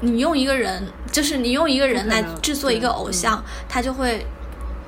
你用一个人，就是你用一个人来制作一个偶像，他就会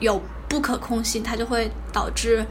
有不可控性，他就会导致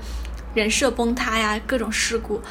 人设崩塌呀，各种事故。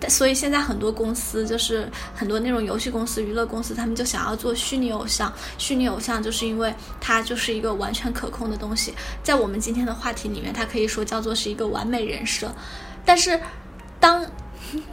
但所以现在很多公司，就是很多那种游戏公司、娱乐公司，他们就想要做虚拟偶像。虚拟偶像就是因为它就是一个完全可控的东西，在我们今天的话题里面，它可以说叫做是一个完美人设。但是当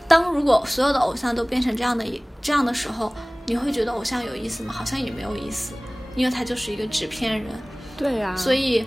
当如果所有的偶像都变成这样的这样的时候，你会觉得偶像有意思吗？好像也没有意思，因为他就是一个纸片人。对呀、所以，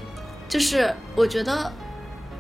就是我觉得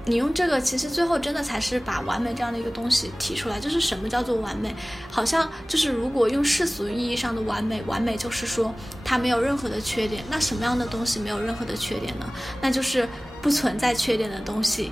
你用这个，其实最后真的才是把完美这样的一个东西提出来。就是什么叫做完美？好像就是如果用世俗意义上的完美，完美就是说它没有任何的缺点。那什么样的东西没有任何的缺点呢？那就是不存在缺点的东西。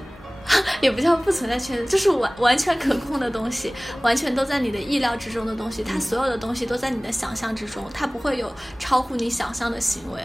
也不叫不存在缺点，就是完完全可控的东西，完全都在你的意料之中的东西，它所有的东西都在你的想象之中，它不会有超乎你想象的行为。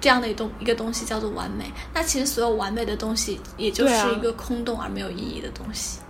这样的一东一个东西叫做完美。那其实所有完美的东西，也就是一个空洞而没有意义的东西。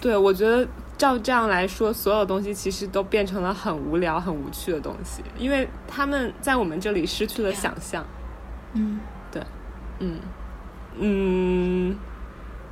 对，我觉得照这样来说，所有东西其实都变成了很无聊、很无趣的东西，因为他们在我们这里失去了想象。嗯，对嗯嗯，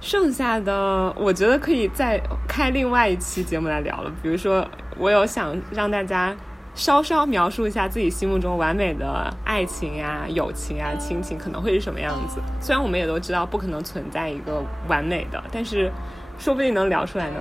剩下的我觉得可以再开另外一期节目来聊了。比如说，我有想让大家稍稍描述一下自己心目中完美的爱情呀、友情啊、亲情可能会是什么样子。虽然我们也都知道不可能存在一个完美的，但是说不定能聊出来呢。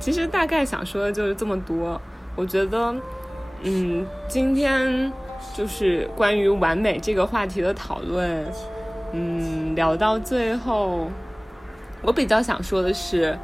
其实大概想说的就是这么多。我觉得，嗯，今天就是关于完美这个话题的讨论，嗯，聊到最后，我比较想说的是，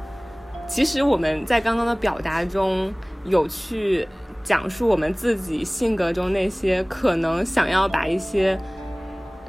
其实我们在刚刚的表达中有去讲述我们自己性格中那些可能想要把一些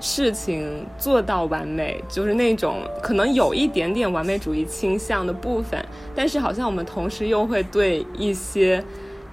事情做到完美，就是那种可能有一点点完美主义倾向的部分，但是好像我们同时又会对一些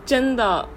真的、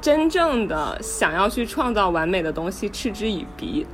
真正的想要去创造完美的东西嗤之以鼻。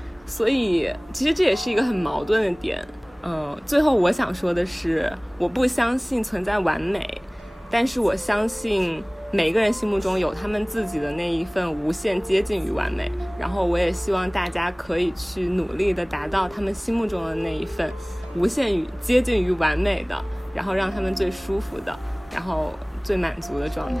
所以，其实这也是一个很矛盾的点。嗯、最后我想说的是，我不相信存在完美，但是我相信每个人心目中有他们自己的那一份无限接近于完美。然后，我也希望大家可以去努力的达到他们心目中的那一份无限于接近于完美的，然后让他们最舒服的，然后最满足的状态。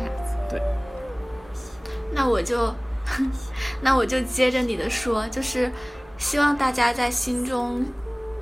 对，那我就，那我就接着你的说，就是希望大家在心中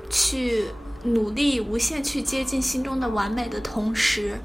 去努力，无限去接近心中的完美的同时，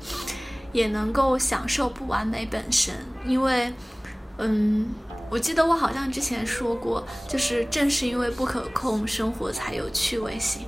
也能够享受不完美本身。因为，嗯，我记得我好像之前说过，就是正是因为不可控，生活才有趣味性。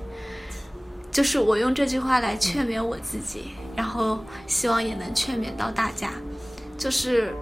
就是我用这句话来劝勉我自己，然后希望也能劝勉到大家，就是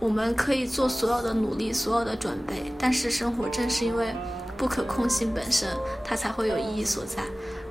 我们可以做所有的努力，所有的准备，但是生活正是因为不可控性本身，它才会有意义所在。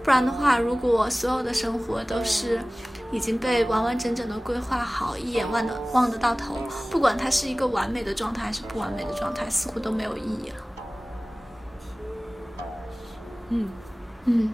不然的话，如果所有的生活都是已经被完完整整的规划好，一眼望得望得到头，不管它是一个完美的状态还是不完美的状态，似乎都没有意义了。嗯，嗯，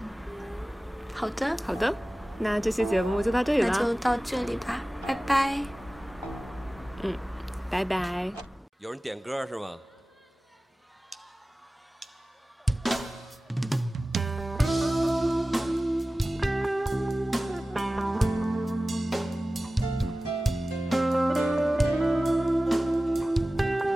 好的，好的，那这期节目就到这里了，那就到这里吧，拜拜。嗯拜拜。有人点歌是吗？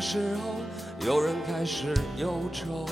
时候，有人开始忧愁，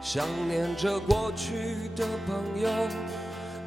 想念着过去的朋友。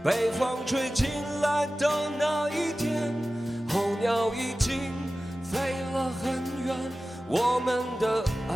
北风吹进来的那一天，候鸟已经飞了很远，我们的爱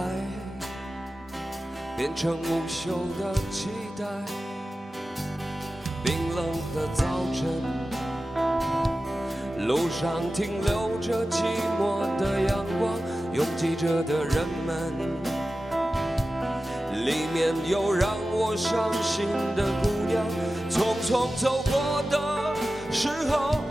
变成无休的期待。冰冷的早晨，路上停留着寂寞的阳光，拥挤着的人们，里面有让我伤心的姑娘。匆匆走过的时候，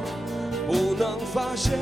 不能发现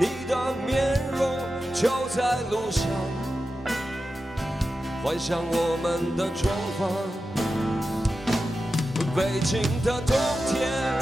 你的面容，就在路上，幻想我们的重逢。北京的冬天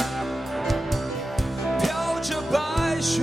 飘着白雪，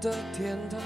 的天堂。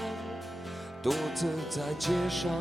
独自在街上，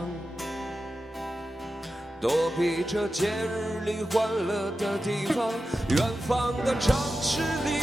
躲避着节日里欢乐的地方。远方的城市里，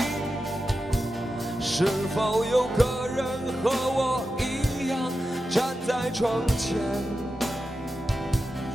是否有个人和我一样站在窗前，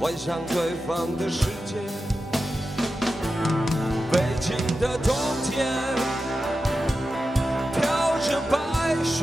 幻想对方的世界？北京的冬天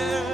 季